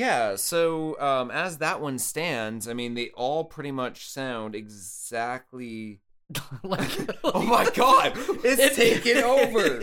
Yeah, so um, as that one stands, I mean, they all pretty much sound exactly. like, Oh my god, it's taken over.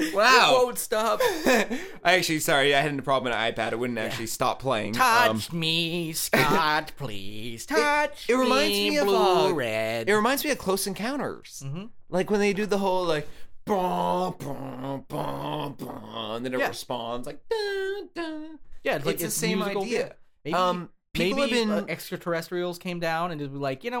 Wow. It won't stop. I actually, sorry, I had a problem with an iPad. It wouldn't actually stop playing. Touch Um, me, Scott, please. Touch it reminds me of, blue, uh, red. it reminds me of Close Encounters. Mhm. Like when they do the whole like, bah, bah, bah, bah, and then it Yeah. responds like, dun, dun. Yeah, it's, like it's the same musical, idea. yeah. Maybe, Um, people maybe have been- uh, extraterrestrials came down and just be like, you know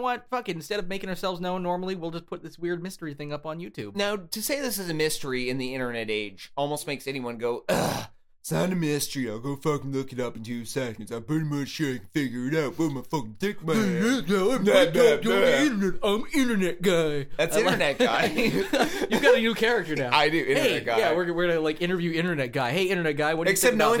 what? Fuck it. Instead of making ourselves known normally, we'll just put this weird mystery thing up on YouTube. Now, to say this is a mystery in the internet age almost makes anyone go, ugh, it's not a mystery. I'll go fucking look it up in two seconds. I'm pretty much sure I can figure it out. Where my fucking dick man? I'm internet. I'm internet guy. That's I internet guy. You've got a new character now. I do, internet hey, guy. Yeah, we're, we're gonna like interview internet guy. Hey, internet guy. What do you Except no one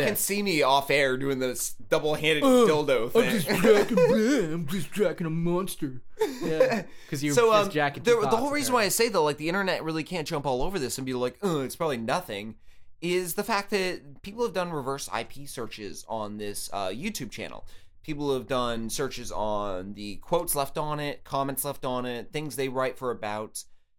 can see me off air doing this double-handed Oh, dildo I'm just thing. tracking. I'm just tracking a monster. Yeah, because you so just um, jacking the, the whole reason why I say though, like the internet really can't jump all over this and be like, oh, it's probably nothing, is the fact that people have done reverse IP searches on this uh, YouTube channel. People have done searches on the quotes left on it, comments left on it, things they write for about.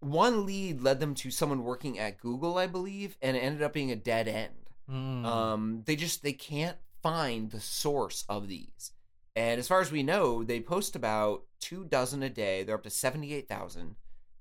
One lead led them to someone working at Google, I believe, and it ended up being a dead end. Mm. Um, they just they can't find the source of these. And as far as we know, they post about two dozen a day. They're up to seventy eight thousand.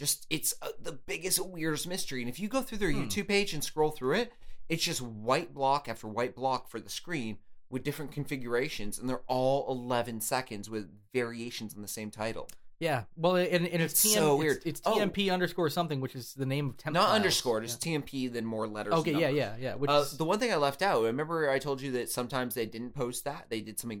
Just it's uh, the biggest weirdest mystery. And if you go through their Hmm. YouTube page and scroll through it, it's just white block after white block for the screen with different configurations, and they're all eleven seconds with variations on the same title. Yeah, well, and, and it's, It's TM, so weird. It's, Oh. TMP underscore something, which is the name of temp. Not files. underscore, just TMP, then more letters. Okay, yeah, yeah, yeah. Which Uh, is, the one thing I left out, remember I told you that sometimes they didn't post that, they did something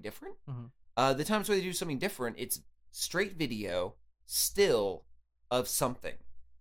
different? Mhm. Uh, the times where they do something different, it's straight video, still of something.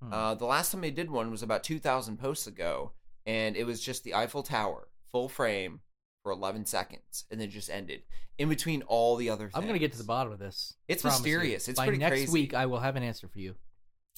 Hmm. Uh, the last time they did one was about 2,000 posts ago, and it was just the Eiffel Tower, full frame, for 11 seconds, and then just ended. In between all the other things. I'm gonna get to the bottom of this. It's Promise you. mysterious. It's By pretty next crazy. week, I will have an answer for you.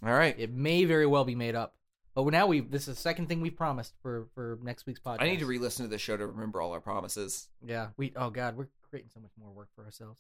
All right. It may very well be made up, but now we this is the second thing we've promised for for next week's podcast. I need to re listen to the show to remember all our promises. Yeah, we. Oh God, we're creating so much more work for ourselves.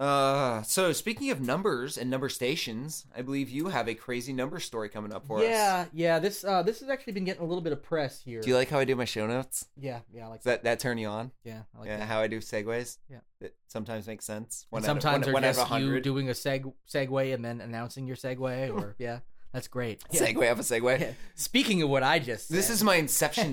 Uh, so speaking of numbers and number stations, I believe you have a crazy number story coming up for yeah, us. yeah. Yeah. This uh this has actually been getting a little bit of press here. Do you like how I do my show notes? Yeah, yeah. I like Does that that turn you on? Yeah, I like yeah, that. how I do segues. Yeah. that sometimes makes sense. And out of- sometimes one, one of just you 100. doing a seg segue and then announcing your segue, or yeah, that's great. Yeah. segue of a segue. Yeah. Speaking of what I just said, This is my Inception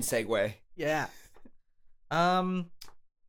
segue. yeah. Um,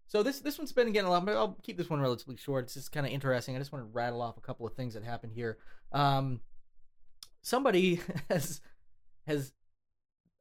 so this this one's been getting a lot. But I'll keep this one relatively short. It's just kind of interesting. I just want to rattle off a couple of things that happened here. Um, somebody has has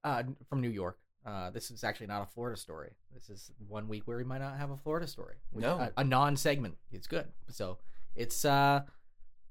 uh from New York. Uh, this is actually not a Florida story. This is one week where we might not have a Florida story. No. a, a non-segment. It's good. So it's uh,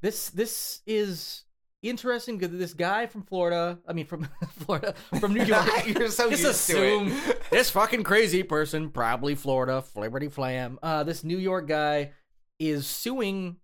this this is interesting because this guy from Florida. I mean, from Florida, from New York. You're so Just used to assume it. this fucking crazy person, probably Florida, Flibberty Flam. Uh, this New York guy is suing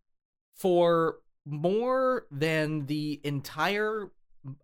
for more than the entire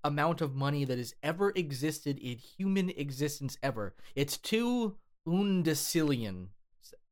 amount of money that has ever existed in human existence ever. It's two undecillion.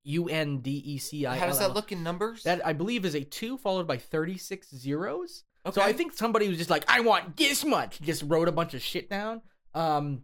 U N D E C I. How does that look in numbers? That I believe is a two followed by 36 zeros. So I think somebody was just like, I want this much, just wrote a bunch of shit down. Um,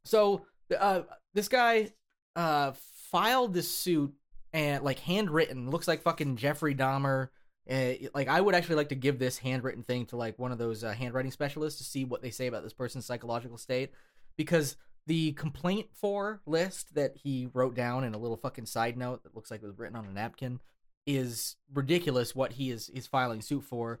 so uh, this guy uh filed this suit and like handwritten, looks like fucking Jeffrey Dahmer. Uh, like I would actually like to give this handwritten thing to like one of those uh, handwriting specialists to see what they say about this person's psychological state, because the complaint for list that he wrote down in a little fucking side note that looks like it was written on a napkin is ridiculous. What he is is filing suit for.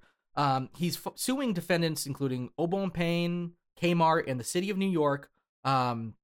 Um, he's f- suing defendants including Au Bon Pain, Kmart, and the city of New York. Um,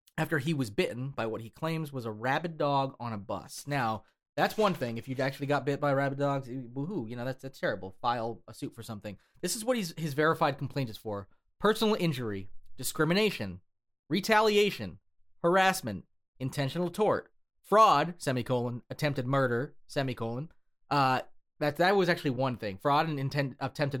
after he was bitten by what he claims was a rabid dog on a bus. Now, that's one thing. If you actually got bit by rabid dogs, woohoo, you know that's that's terrible. File a suit for something. This is what he's his verified complaint is for: personal injury, discrimination, retaliation, harassment, intentional tort, fraud, semicolon, attempted murder, semicolon. Uh, that that was actually one thing. Fraud and intent attempted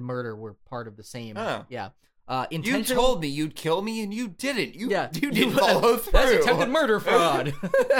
murder were part of the same. Oh. Yeah. Uh, You told me you'd kill me, and you didn't. You, yeah, you didn't follow through. That's attempted murder fraud.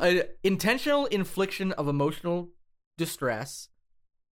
uh, intentional infliction of emotional distress,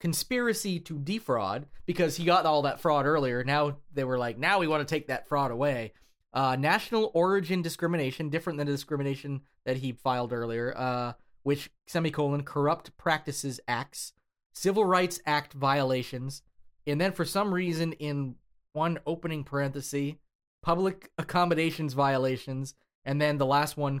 conspiracy to defraud because he got all that fraud earlier. Now they were like, now we want to take that fraud away. Uh, national origin discrimination, different than the discrimination that he filed earlier, uh, which semicolon corrupt practices acts, civil rights act violations, and then for some reason in one opening parenthesis, public accommodations violations, and then the last one,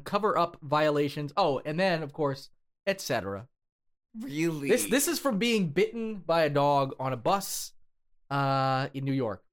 cover up violations. Oh, and then of course, etc. really? This this is from being bitten by a dog on a bus uh, in New York.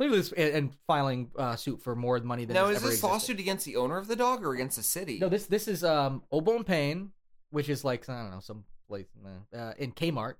Clearly, this, and, and filing uh, suit for more money than now has is ever this existed. lawsuit against the owner of the dog or against the city? No, this this is um Au Bon Pain, which is like I don't know some place in, uh, in Kmart,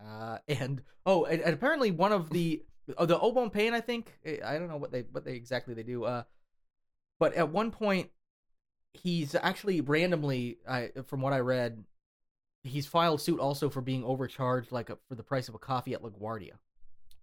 uh, and oh, and, and apparently one of the oh, the Au Bon Pain, I think eh, I don't know what they what they exactly they do, uh, but at one point he's actually randomly, I from what I read, he's filed suit also for being overcharged like a, for the price of a coffee at LaGuardia.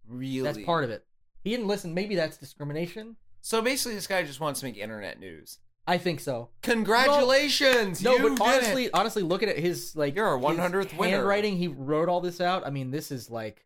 really? That's part of it. He didn't listen. Maybe that's discrimination. So basically, this guy just wants to make internet news. I think so. Congratulations! No, you but did honestly, it. honestly, looking at his like You're our his 100th winner. handwriting, he wrote all this out. I mean, this is like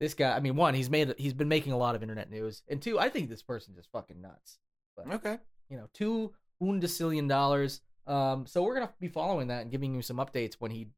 this guy. I mean, one, he's made he's been making a lot of internet news, and two, I think this person just fucking nuts. okay. You know, two undecillion dollars. Um, so we're gonna be following that and giving you some updates when he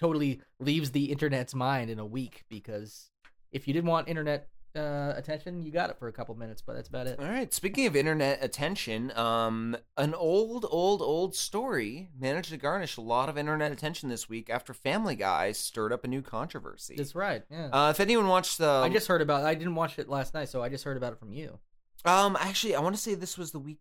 totally leaves the internet's mind in a week. Because if you didn't want internet uh, attention, you got it for a couple minutes, but that's about it. All right. Speaking of internet attention, um, an old, old, old story managed to garnish a lot of internet attention this week after Family Guy stirred up a new controversy. That's right. Yeah. Uh, if anyone watched the, I just heard about. I didn't watch it last night, so I just heard about it from you. um, actually, I want to say this was the week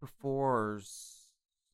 before. Was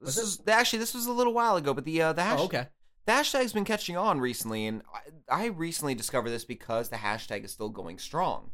This it? is actually this was a little while ago, but the uh, the hash- Oh, okay. the hashtag's been catching on recently, and I, I recently discovered this because the hashtag is still going strong.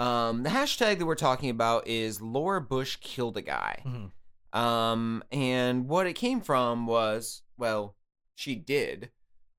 Um, the hashtag that we're talking about is Laura Bush killed a guy. Mhm. Um, and what it came from was, well, she did,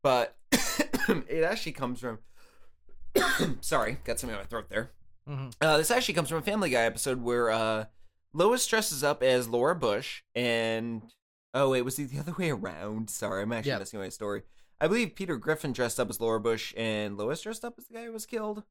but it actually comes from. sorry, got something in my throat there. Mhm. Uh, this actually comes from a Family Guy episode where uh, Lois dresses up as Laura Bush, and oh wait, was it the other way around? Sorry, I'm actually Yeah. messing with my story. I believe Peter Griffin dressed up as Laura Bush, and Lois dressed up as the guy who was killed.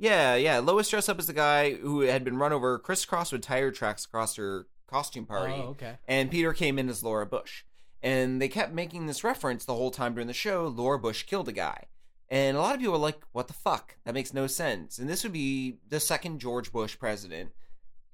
Yeah, yeah. Lois dressed up as the guy who had been run over, crisscrossed with tire tracks across her costume party Oh, okay. and Peter came in as Laura Bush. And they kept making this reference the whole time during the show Laura Bush killed a guy. And a lot of people were like, what the fuck? That makes no sense. And this would be the second George Bush president,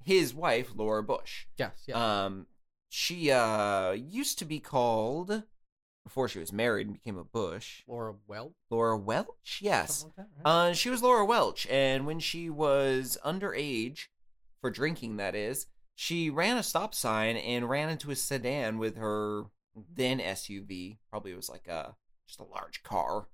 his wife, Laura Bush. Yes. Yeah. Um, she uh, used to be called, before she was married and became a Bush, Laura Welch? Laura Welch? Yes. Like that, right? Uh, she was Laura Welch, and when she was underage, for drinking, that is, she ran a stop sign and ran into a sedan with her then SUV. Probably it was like a just a large car.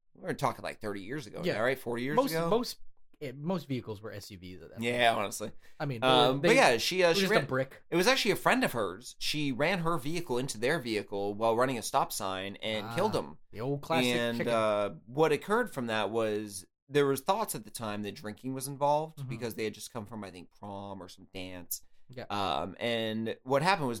We were talking like thirty years ago, Yeah. yeah, right? Forty years most ago. most eh, most vehicles were SUVs at that. point. yeah, honestly. I mean, Um, were, but yeah, she uh, it was she just ran, a brick. it was actually a friend of hers. She ran her vehicle into their vehicle while running a stop sign and killed Ah, them. The old classic and uh, what occurred from that was there was thoughts at the time that drinking was involved Mhm. because they had just come from I think prom or some dance. Yeah. Um, and what happened was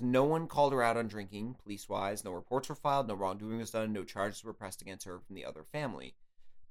no one called her out on drinking, police wise. No reports were filed. No wrongdoing was done. No charges were pressed against her from the other family.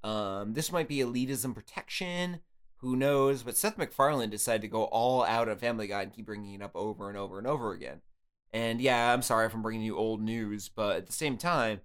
Um, this might be elitism protection. Who knows? But Seth MacFarlane decided to go all out on Family Guy and keep bringing it up over and over and over again. And yeah, I'm sorry if I'm bringing you old news, but at the same time,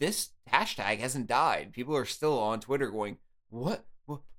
this hashtag hasn't died. People are still on Twitter going, "What?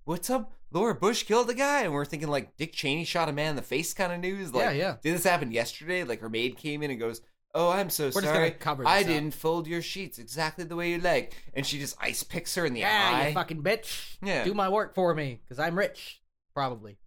What's up? Laura Bush killed a guy, and we're thinking like Dick Cheney shot a man in the face kind of news. Like, Yeah, yeah. Did this happen yesterday? Like her maid came in and goes, "Oh, I'm so We're just sorry. gonna cover I up." didn't fold your sheets exactly the way you like." And she just ice picks her in the Yeah, eye. you fucking bitch. Yeah. Do my work for me, because I'm rich. Probably.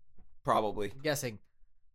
Probably. I'm guessing.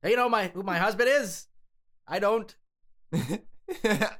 Hey, you know my who my husband is? I don't.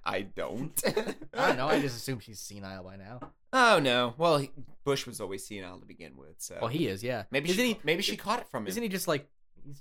I don't. I don't know. I just assume she's senile by now. Oh no. Well, he, Bush was always senile to begin with, so Well, he is, yeah. maybe isn't she, he? maybe she caught it from him. Isn't he just like?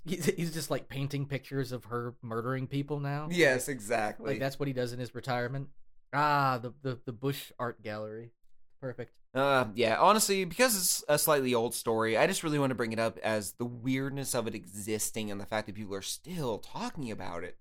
He's, he's just like painting pictures of her murdering people now. Yes, exactly. Like that's what he does in his retirement. Ah, the the, the Bush Art Gallery. Perfect. Uh, yeah, honestly, because it's a slightly old story, I just really want to bring it up as the weirdness of it existing and the fact that people are still talking about it.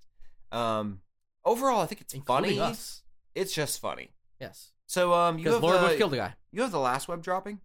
Um, overall, I think it's Including funny. us. It's just funny. Yes. So, um, you have Laura the, Bush killed a guy. you have the last web dropping.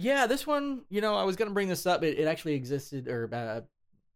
Yeah, this one, you know, I was gonna bring this up. It, it actually existed, or uh,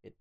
it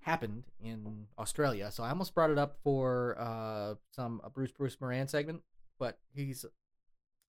happened in Australia. So I almost brought it up for uh, some a Bruce Bruce Moran segment, but he's, if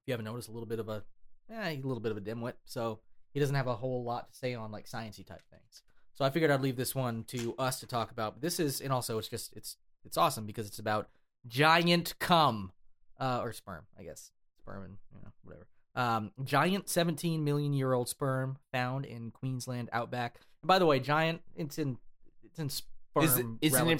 you haven't noticed, a little bit of a, eh, a little bit of a dimwit. So he doesn't have a whole lot to say on like sciency type things. So I figured I'd leave this one to us to talk about. This is, and also it's just it's it's awesome because it's about giant cum, uh, or sperm, I guess, sperm and you know whatever. Um, giant 17 million year old sperm found in Queensland outback. And by the way, giant it's in it's in sperm. Is it, is it in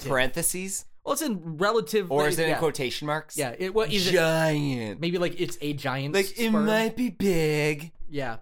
parentheses Well, it's in relative, or is it yeah. in quotation marks? Yeah, it what is it? giant. Maybe like it's a giant. like it might be big. Yeah.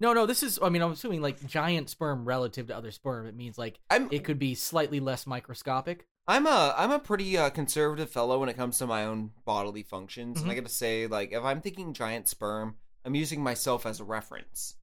No, no. This is. I mean, I'm assuming like giant sperm relative to other sperm. It means like I'm it could be slightly less microscopic. I'm a I'm a pretty uh, conservative fellow when it comes to my own bodily functions, and I Mhm. gotta say, like, if I'm thinking giant sperm, I'm using myself as a reference.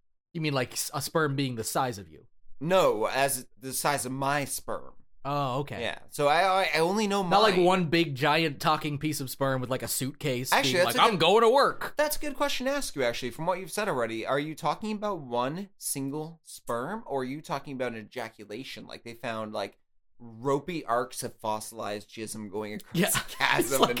You mean like a sperm being the size of you? No, as the size of my sperm. Oh, okay. Yeah. So I I, only know Not like one big giant talking piece of sperm with like a suitcase. Actually, like a I'm going to work. That's a good question to ask you. Actually, from what you've said already, are you talking about one single sperm, or are you talking about an ejaculation? Like they found like ropey arcs of fossilized jism going across Yeah, a chasm like-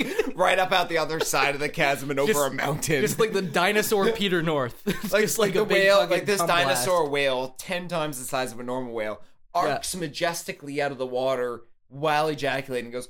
and right up out the other side of the chasm and over Just- a mountain. Just like the dinosaur Peter North. Like, just like, a the whale, like this cum blast. dinosaur whale, ten times the size of a normal whale, arcs majestically out of the water while ejaculating, and goes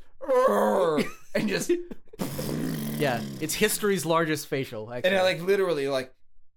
and just Yeah, it's history's largest facial. Actually. and it like literally like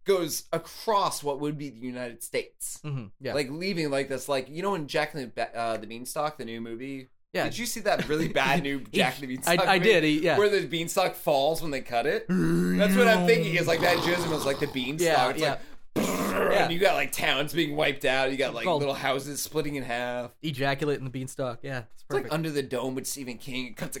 goes across what would be the United States, Mhm, yeah, like leaving like this, like you know in Jack and the, uh, the Beanstalk, the new movie. yeah. Did you see that really bad new Jack and the Beanstalk? I, I did. he- Yeah. Where the beanstalk falls when they cut it. That's what I'm thinking. Is like that jism is like the beanstalk. Yeah, it's yeah. like and you got like towns being wiped out. You got like called- little houses splitting in half. Ejaculate in the beanstalk. Yeah, it's It's perfect. like Under the Dome with Stephen King. It cuts a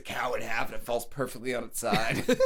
cow in half and it falls perfectly on its side.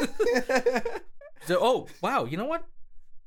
So, oh wow, you know what?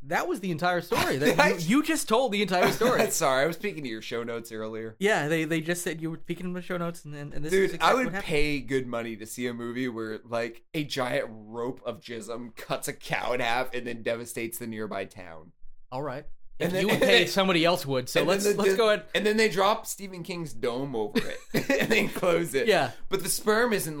That was the entire story. That you, you just told the entire story. Sorry, I was speaking to your show notes earlier. yeah, they they just said you were speaking in the show notes, and and, and this Dude, exactly I would pay good money to see a movie where like a giant rope of jism cuts a cow in half and then devastates the nearby town. All right. And If then- you would pay, somebody else would. So let's the- let's go ahead. And then they drop Stephen King's dome over it and then close it. Yeah. But the sperm isn't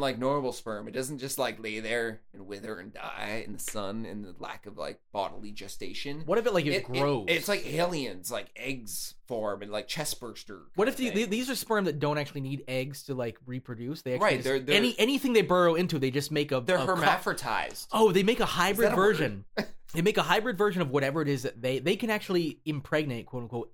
like normal sperm. It doesn't just like lay there and wither and die in the sun and the lack of like bodily gestation. What if it like it, It- it- grows? it's like aliens, like eggs form and like chest burster. What if the, these are sperm that don't actually need eggs to like reproduce? They actually Right, they're- they're- any anything they burrow into, they just make a they're a co- hermaphrodized? Oh, they make a hybrid version. they make a hybrid version of whatever it is that they they can actually impregnate, quote unquote,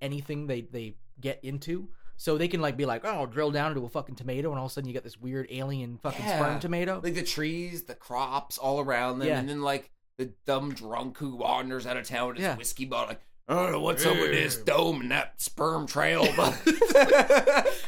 anything they they get into. So they can like be like, oh, drill down into a fucking tomato, and all of a sudden you get this weird alien fucking Yeah. sperm tomato. Like the trees, the crops all around them, Yeah. and then like the dumb drunk who wanders out of town with his Yeah. whiskey bottle, like, I don't know what's up with this dome and that sperm trail, but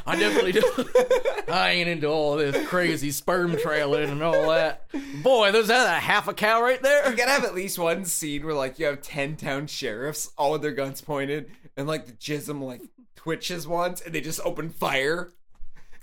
I definitely do. I ain't into all this crazy sperm trailing and all that. Boy, there's that a half a cow right there. You gotta have at least one scene where like you have ten town sheriffs, all with their guns pointed, and like the jism like twitches once, and they just open fire.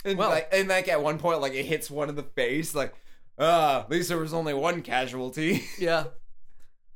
And Well- like, and like at one point, like it hits one in the face, like, ah, at least there was only one casualty. Yeah.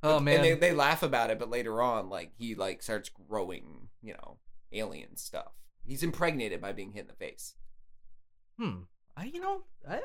Oh man. And they, they laugh about it, but later on, like he like starts growing, you know, alien stuff. He's impregnated by being hit in the face. Hmm. I, you know, I,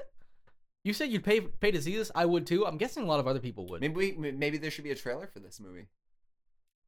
you said you'd pay pay to see this. I would too. I'm guessing a lot of other people would. Maybe we, maybe there should be a trailer for this movie.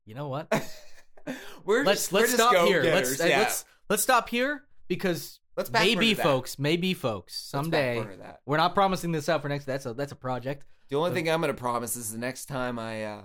You know what? we're let's just, we're let's just stop here. Let's yeah. let's let's stop here because Let's maybe folks, maybe folks someday. We're not promising this out for next. That's a that's a project. The only thing I'm gonna promise is the next time I uh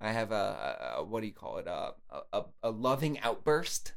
I have a, a, a what do you call it uh, a a, loving outburst,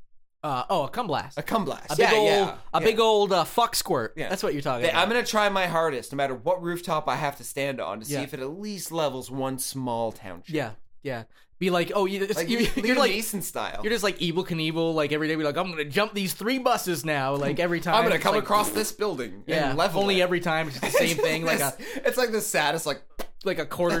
Uh, oh, a cum blast. a cum blast. A big yeah, old, yeah, a yeah. big old uh, fuck squirt. Yeah. That's what you're talking about. I'm gonna try my hardest, no matter what rooftop I have to stand on, to see if it at least levels one small township. Yeah, yeah. Be like, oh, you, it's, like you, you're like, Neeson style. you're just like Evel Knievel. Like every day, be like, I'm gonna jump these three buses now. Like every time, I'm gonna come like- across this building. Yeah, and level only it. every time it's the same thing. Like a it's like the saddest. Like like a quarter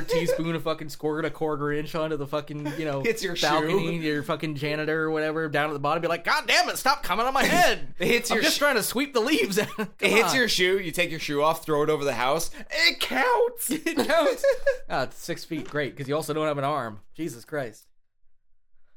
teaspoon of fucking squirt a quarter inch onto the fucking you know Hits your balcony, shoe. your fucking janitor or whatever down at the bottom. Be like, God damn it, stop coming on my head. It hits I'm your just sh- trying to sweep the leaves. It hits on. your shoe. You take your shoe off, throw it over the house. It counts. It counts. Ah, it's six feet, great, because you also don't have an arm. Jesus Christ.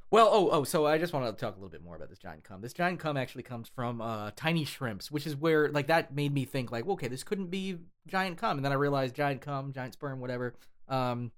Well, oh, oh, so I just want to talk a little bit more about this giant cum. This giant cum actually comes from uh, tiny shrimps, which is where, like, that made me think, like, okay, this couldn't be giant cum. And then I realized giant cum, giant sperm, whatever, um,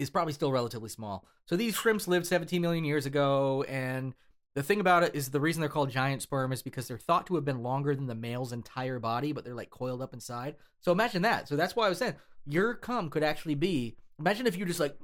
is probably still relatively small. So these shrimps lived 17 million years ago, and the thing about it is the reason they're called giant sperm is because they're thought to have been longer than the male's entire body, but they're like coiled up inside. So imagine that. So that's why I was saying your cum could actually be. Imagine if you just like,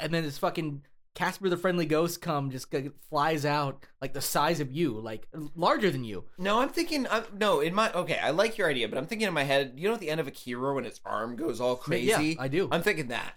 and then this fucking Casper the Friendly Ghost come just flies out like the size of you, like larger than you. No, I'm thinking. I'm, no, in my okay, I like your idea, but I'm thinking in my head. You know, at the end of Akira when its arm goes all crazy. Yeah, I do. I'm thinking that.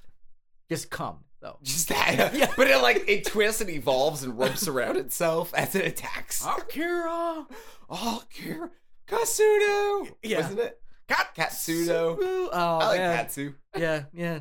Just come though. Just that. yeah. But it like it twists and evolves and ropes around itself as it attacks. Akira. Oh, Akira, Kasudo. Yeah. isn't it? Kat Katsudo. Oh, I like oh, man. Katsu. Yeah, yeah.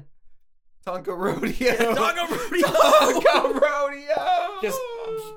Tonka Rodeo. Tonka Rodeo. Tonka Rodeo. Just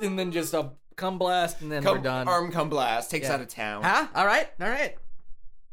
and then just a cum blast, and then Come, we're done. Arm come blast takes Yeah. out of town. Huh? All right, all right.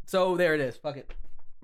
So there it is. Fuck it.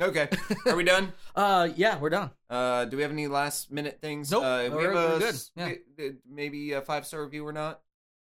Okay, are we done? Uh, yeah, we're done. Uh, do we have any last minute things? Nope, Uh, we we're- have a good, yeah. uh, maybe a five star review or not.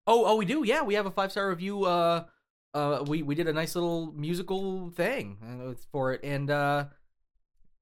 Oh, oh, we do. Yeah, we have a five star review. Uh, uh, we we did a nice little musical thing uh, for it, and uh,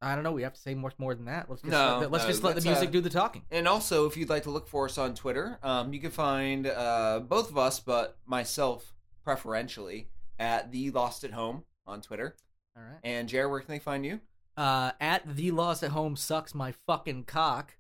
I don't know. We have to say much more than that. Let's just No, let, let's no, just let the music uh, do the talking. And also, if you'd like to look for us on Twitter, um, you can find uh, both of us, but myself preferentially, at the Lost at Home on Twitter. All right. And Jared, where can they find you? Uh, at the lost at home sucks my fucking cock.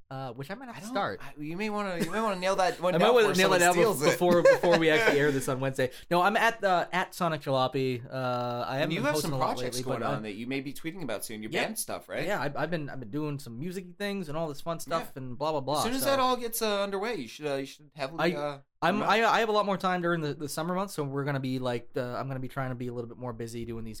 Uh, which I might have to don't- start. I- you may want to. You may want to nail that one I might before want to nail it down before before we actually air this on Wednesday. No, I'm at the at Sonic Jalopy. Uh, I haven't you have some projects lately, going on that you may be tweeting about soon. Your yeah. band stuff, right? Yeah, I've, I've been I've been doing some music things and all this fun stuff and blah blah blah. As soon as so- that all gets uh, underway, you should uh, you should heavily. I- uh, I'm. I, I have a lot more time during the, the summer months, so we're gonna be like uh, I'm gonna be trying to be a little bit more busy doing these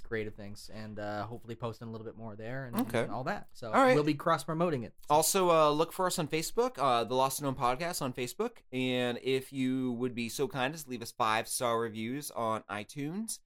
creative things and uh, hopefully posting a little bit more there and, Okay. and all that. So All right. we'll be cross promoting it. Also, uh, look for us on Facebook, uh, the Lost at Home Podcast on Facebook. And if you would be so kind as to leave us five star reviews on iTunes,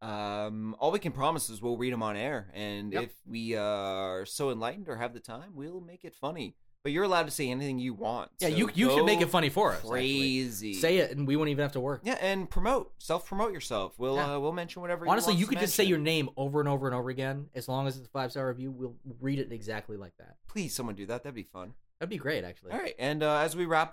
um, all we can promise is we'll read them on air. And Yep. if we are so enlightened or have the time, we'll make it funny. But you're allowed to say anything you want. Yeah, so you you should make it funny for us. actually. Crazy. Say it, and we won't even have to work. Yeah, and promote, self promote yourself. We'll Yeah. uh, we'll mention whatever. Honestly, you, you could to just say your name over and over and over again. As long as it's a five star review, we'll read it exactly like that. Please, someone do that. That'd be fun. That'd be great, actually. All right, and uh, as we wrap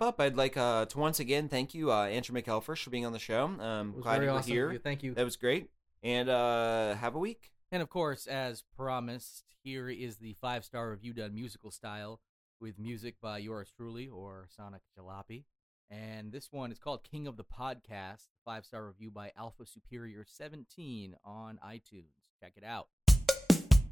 up, I'd like uh, to once again thank you, uh, Andrew McElfresh, for being on the show. Um, It was glad you were awesome. here. Thank you. That was great, and uh, have a week. And of course, as promised, here is the five star review done musical style with music by yours truly or Sonic Jalopy. And this one is called King of the Podcast, five star review by Alpha Superior 17 on iTunes. Check it out.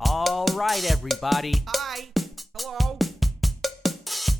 All right, everybody. Hi. Hello.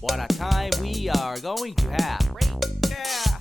What a time we are going to have. Great. Yeah.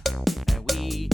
And we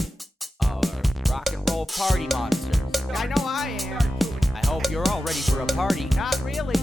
are rock and roll party monsters. I know I am. I hope you're all ready for a party. Not really.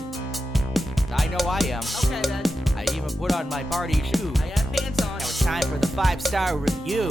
I know I am. Okay then. I even put on my party shoes. I have pants on. Now it's time for the five star review.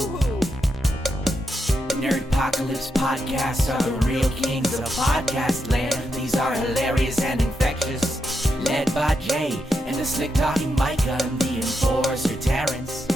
Nerd Apocalypse podcasts are the real kings of podcast land. These are hilarious and infectious. Led by Jay and the slick talking Micah and the enforcer Terrence.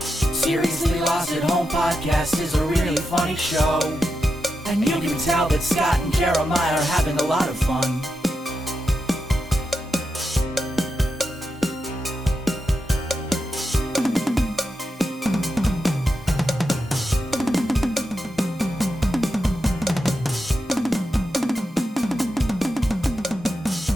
Seriously Lost at Home podcast is a really funny show. And you can tell that Scott and Jeremiah are having a lot of fun.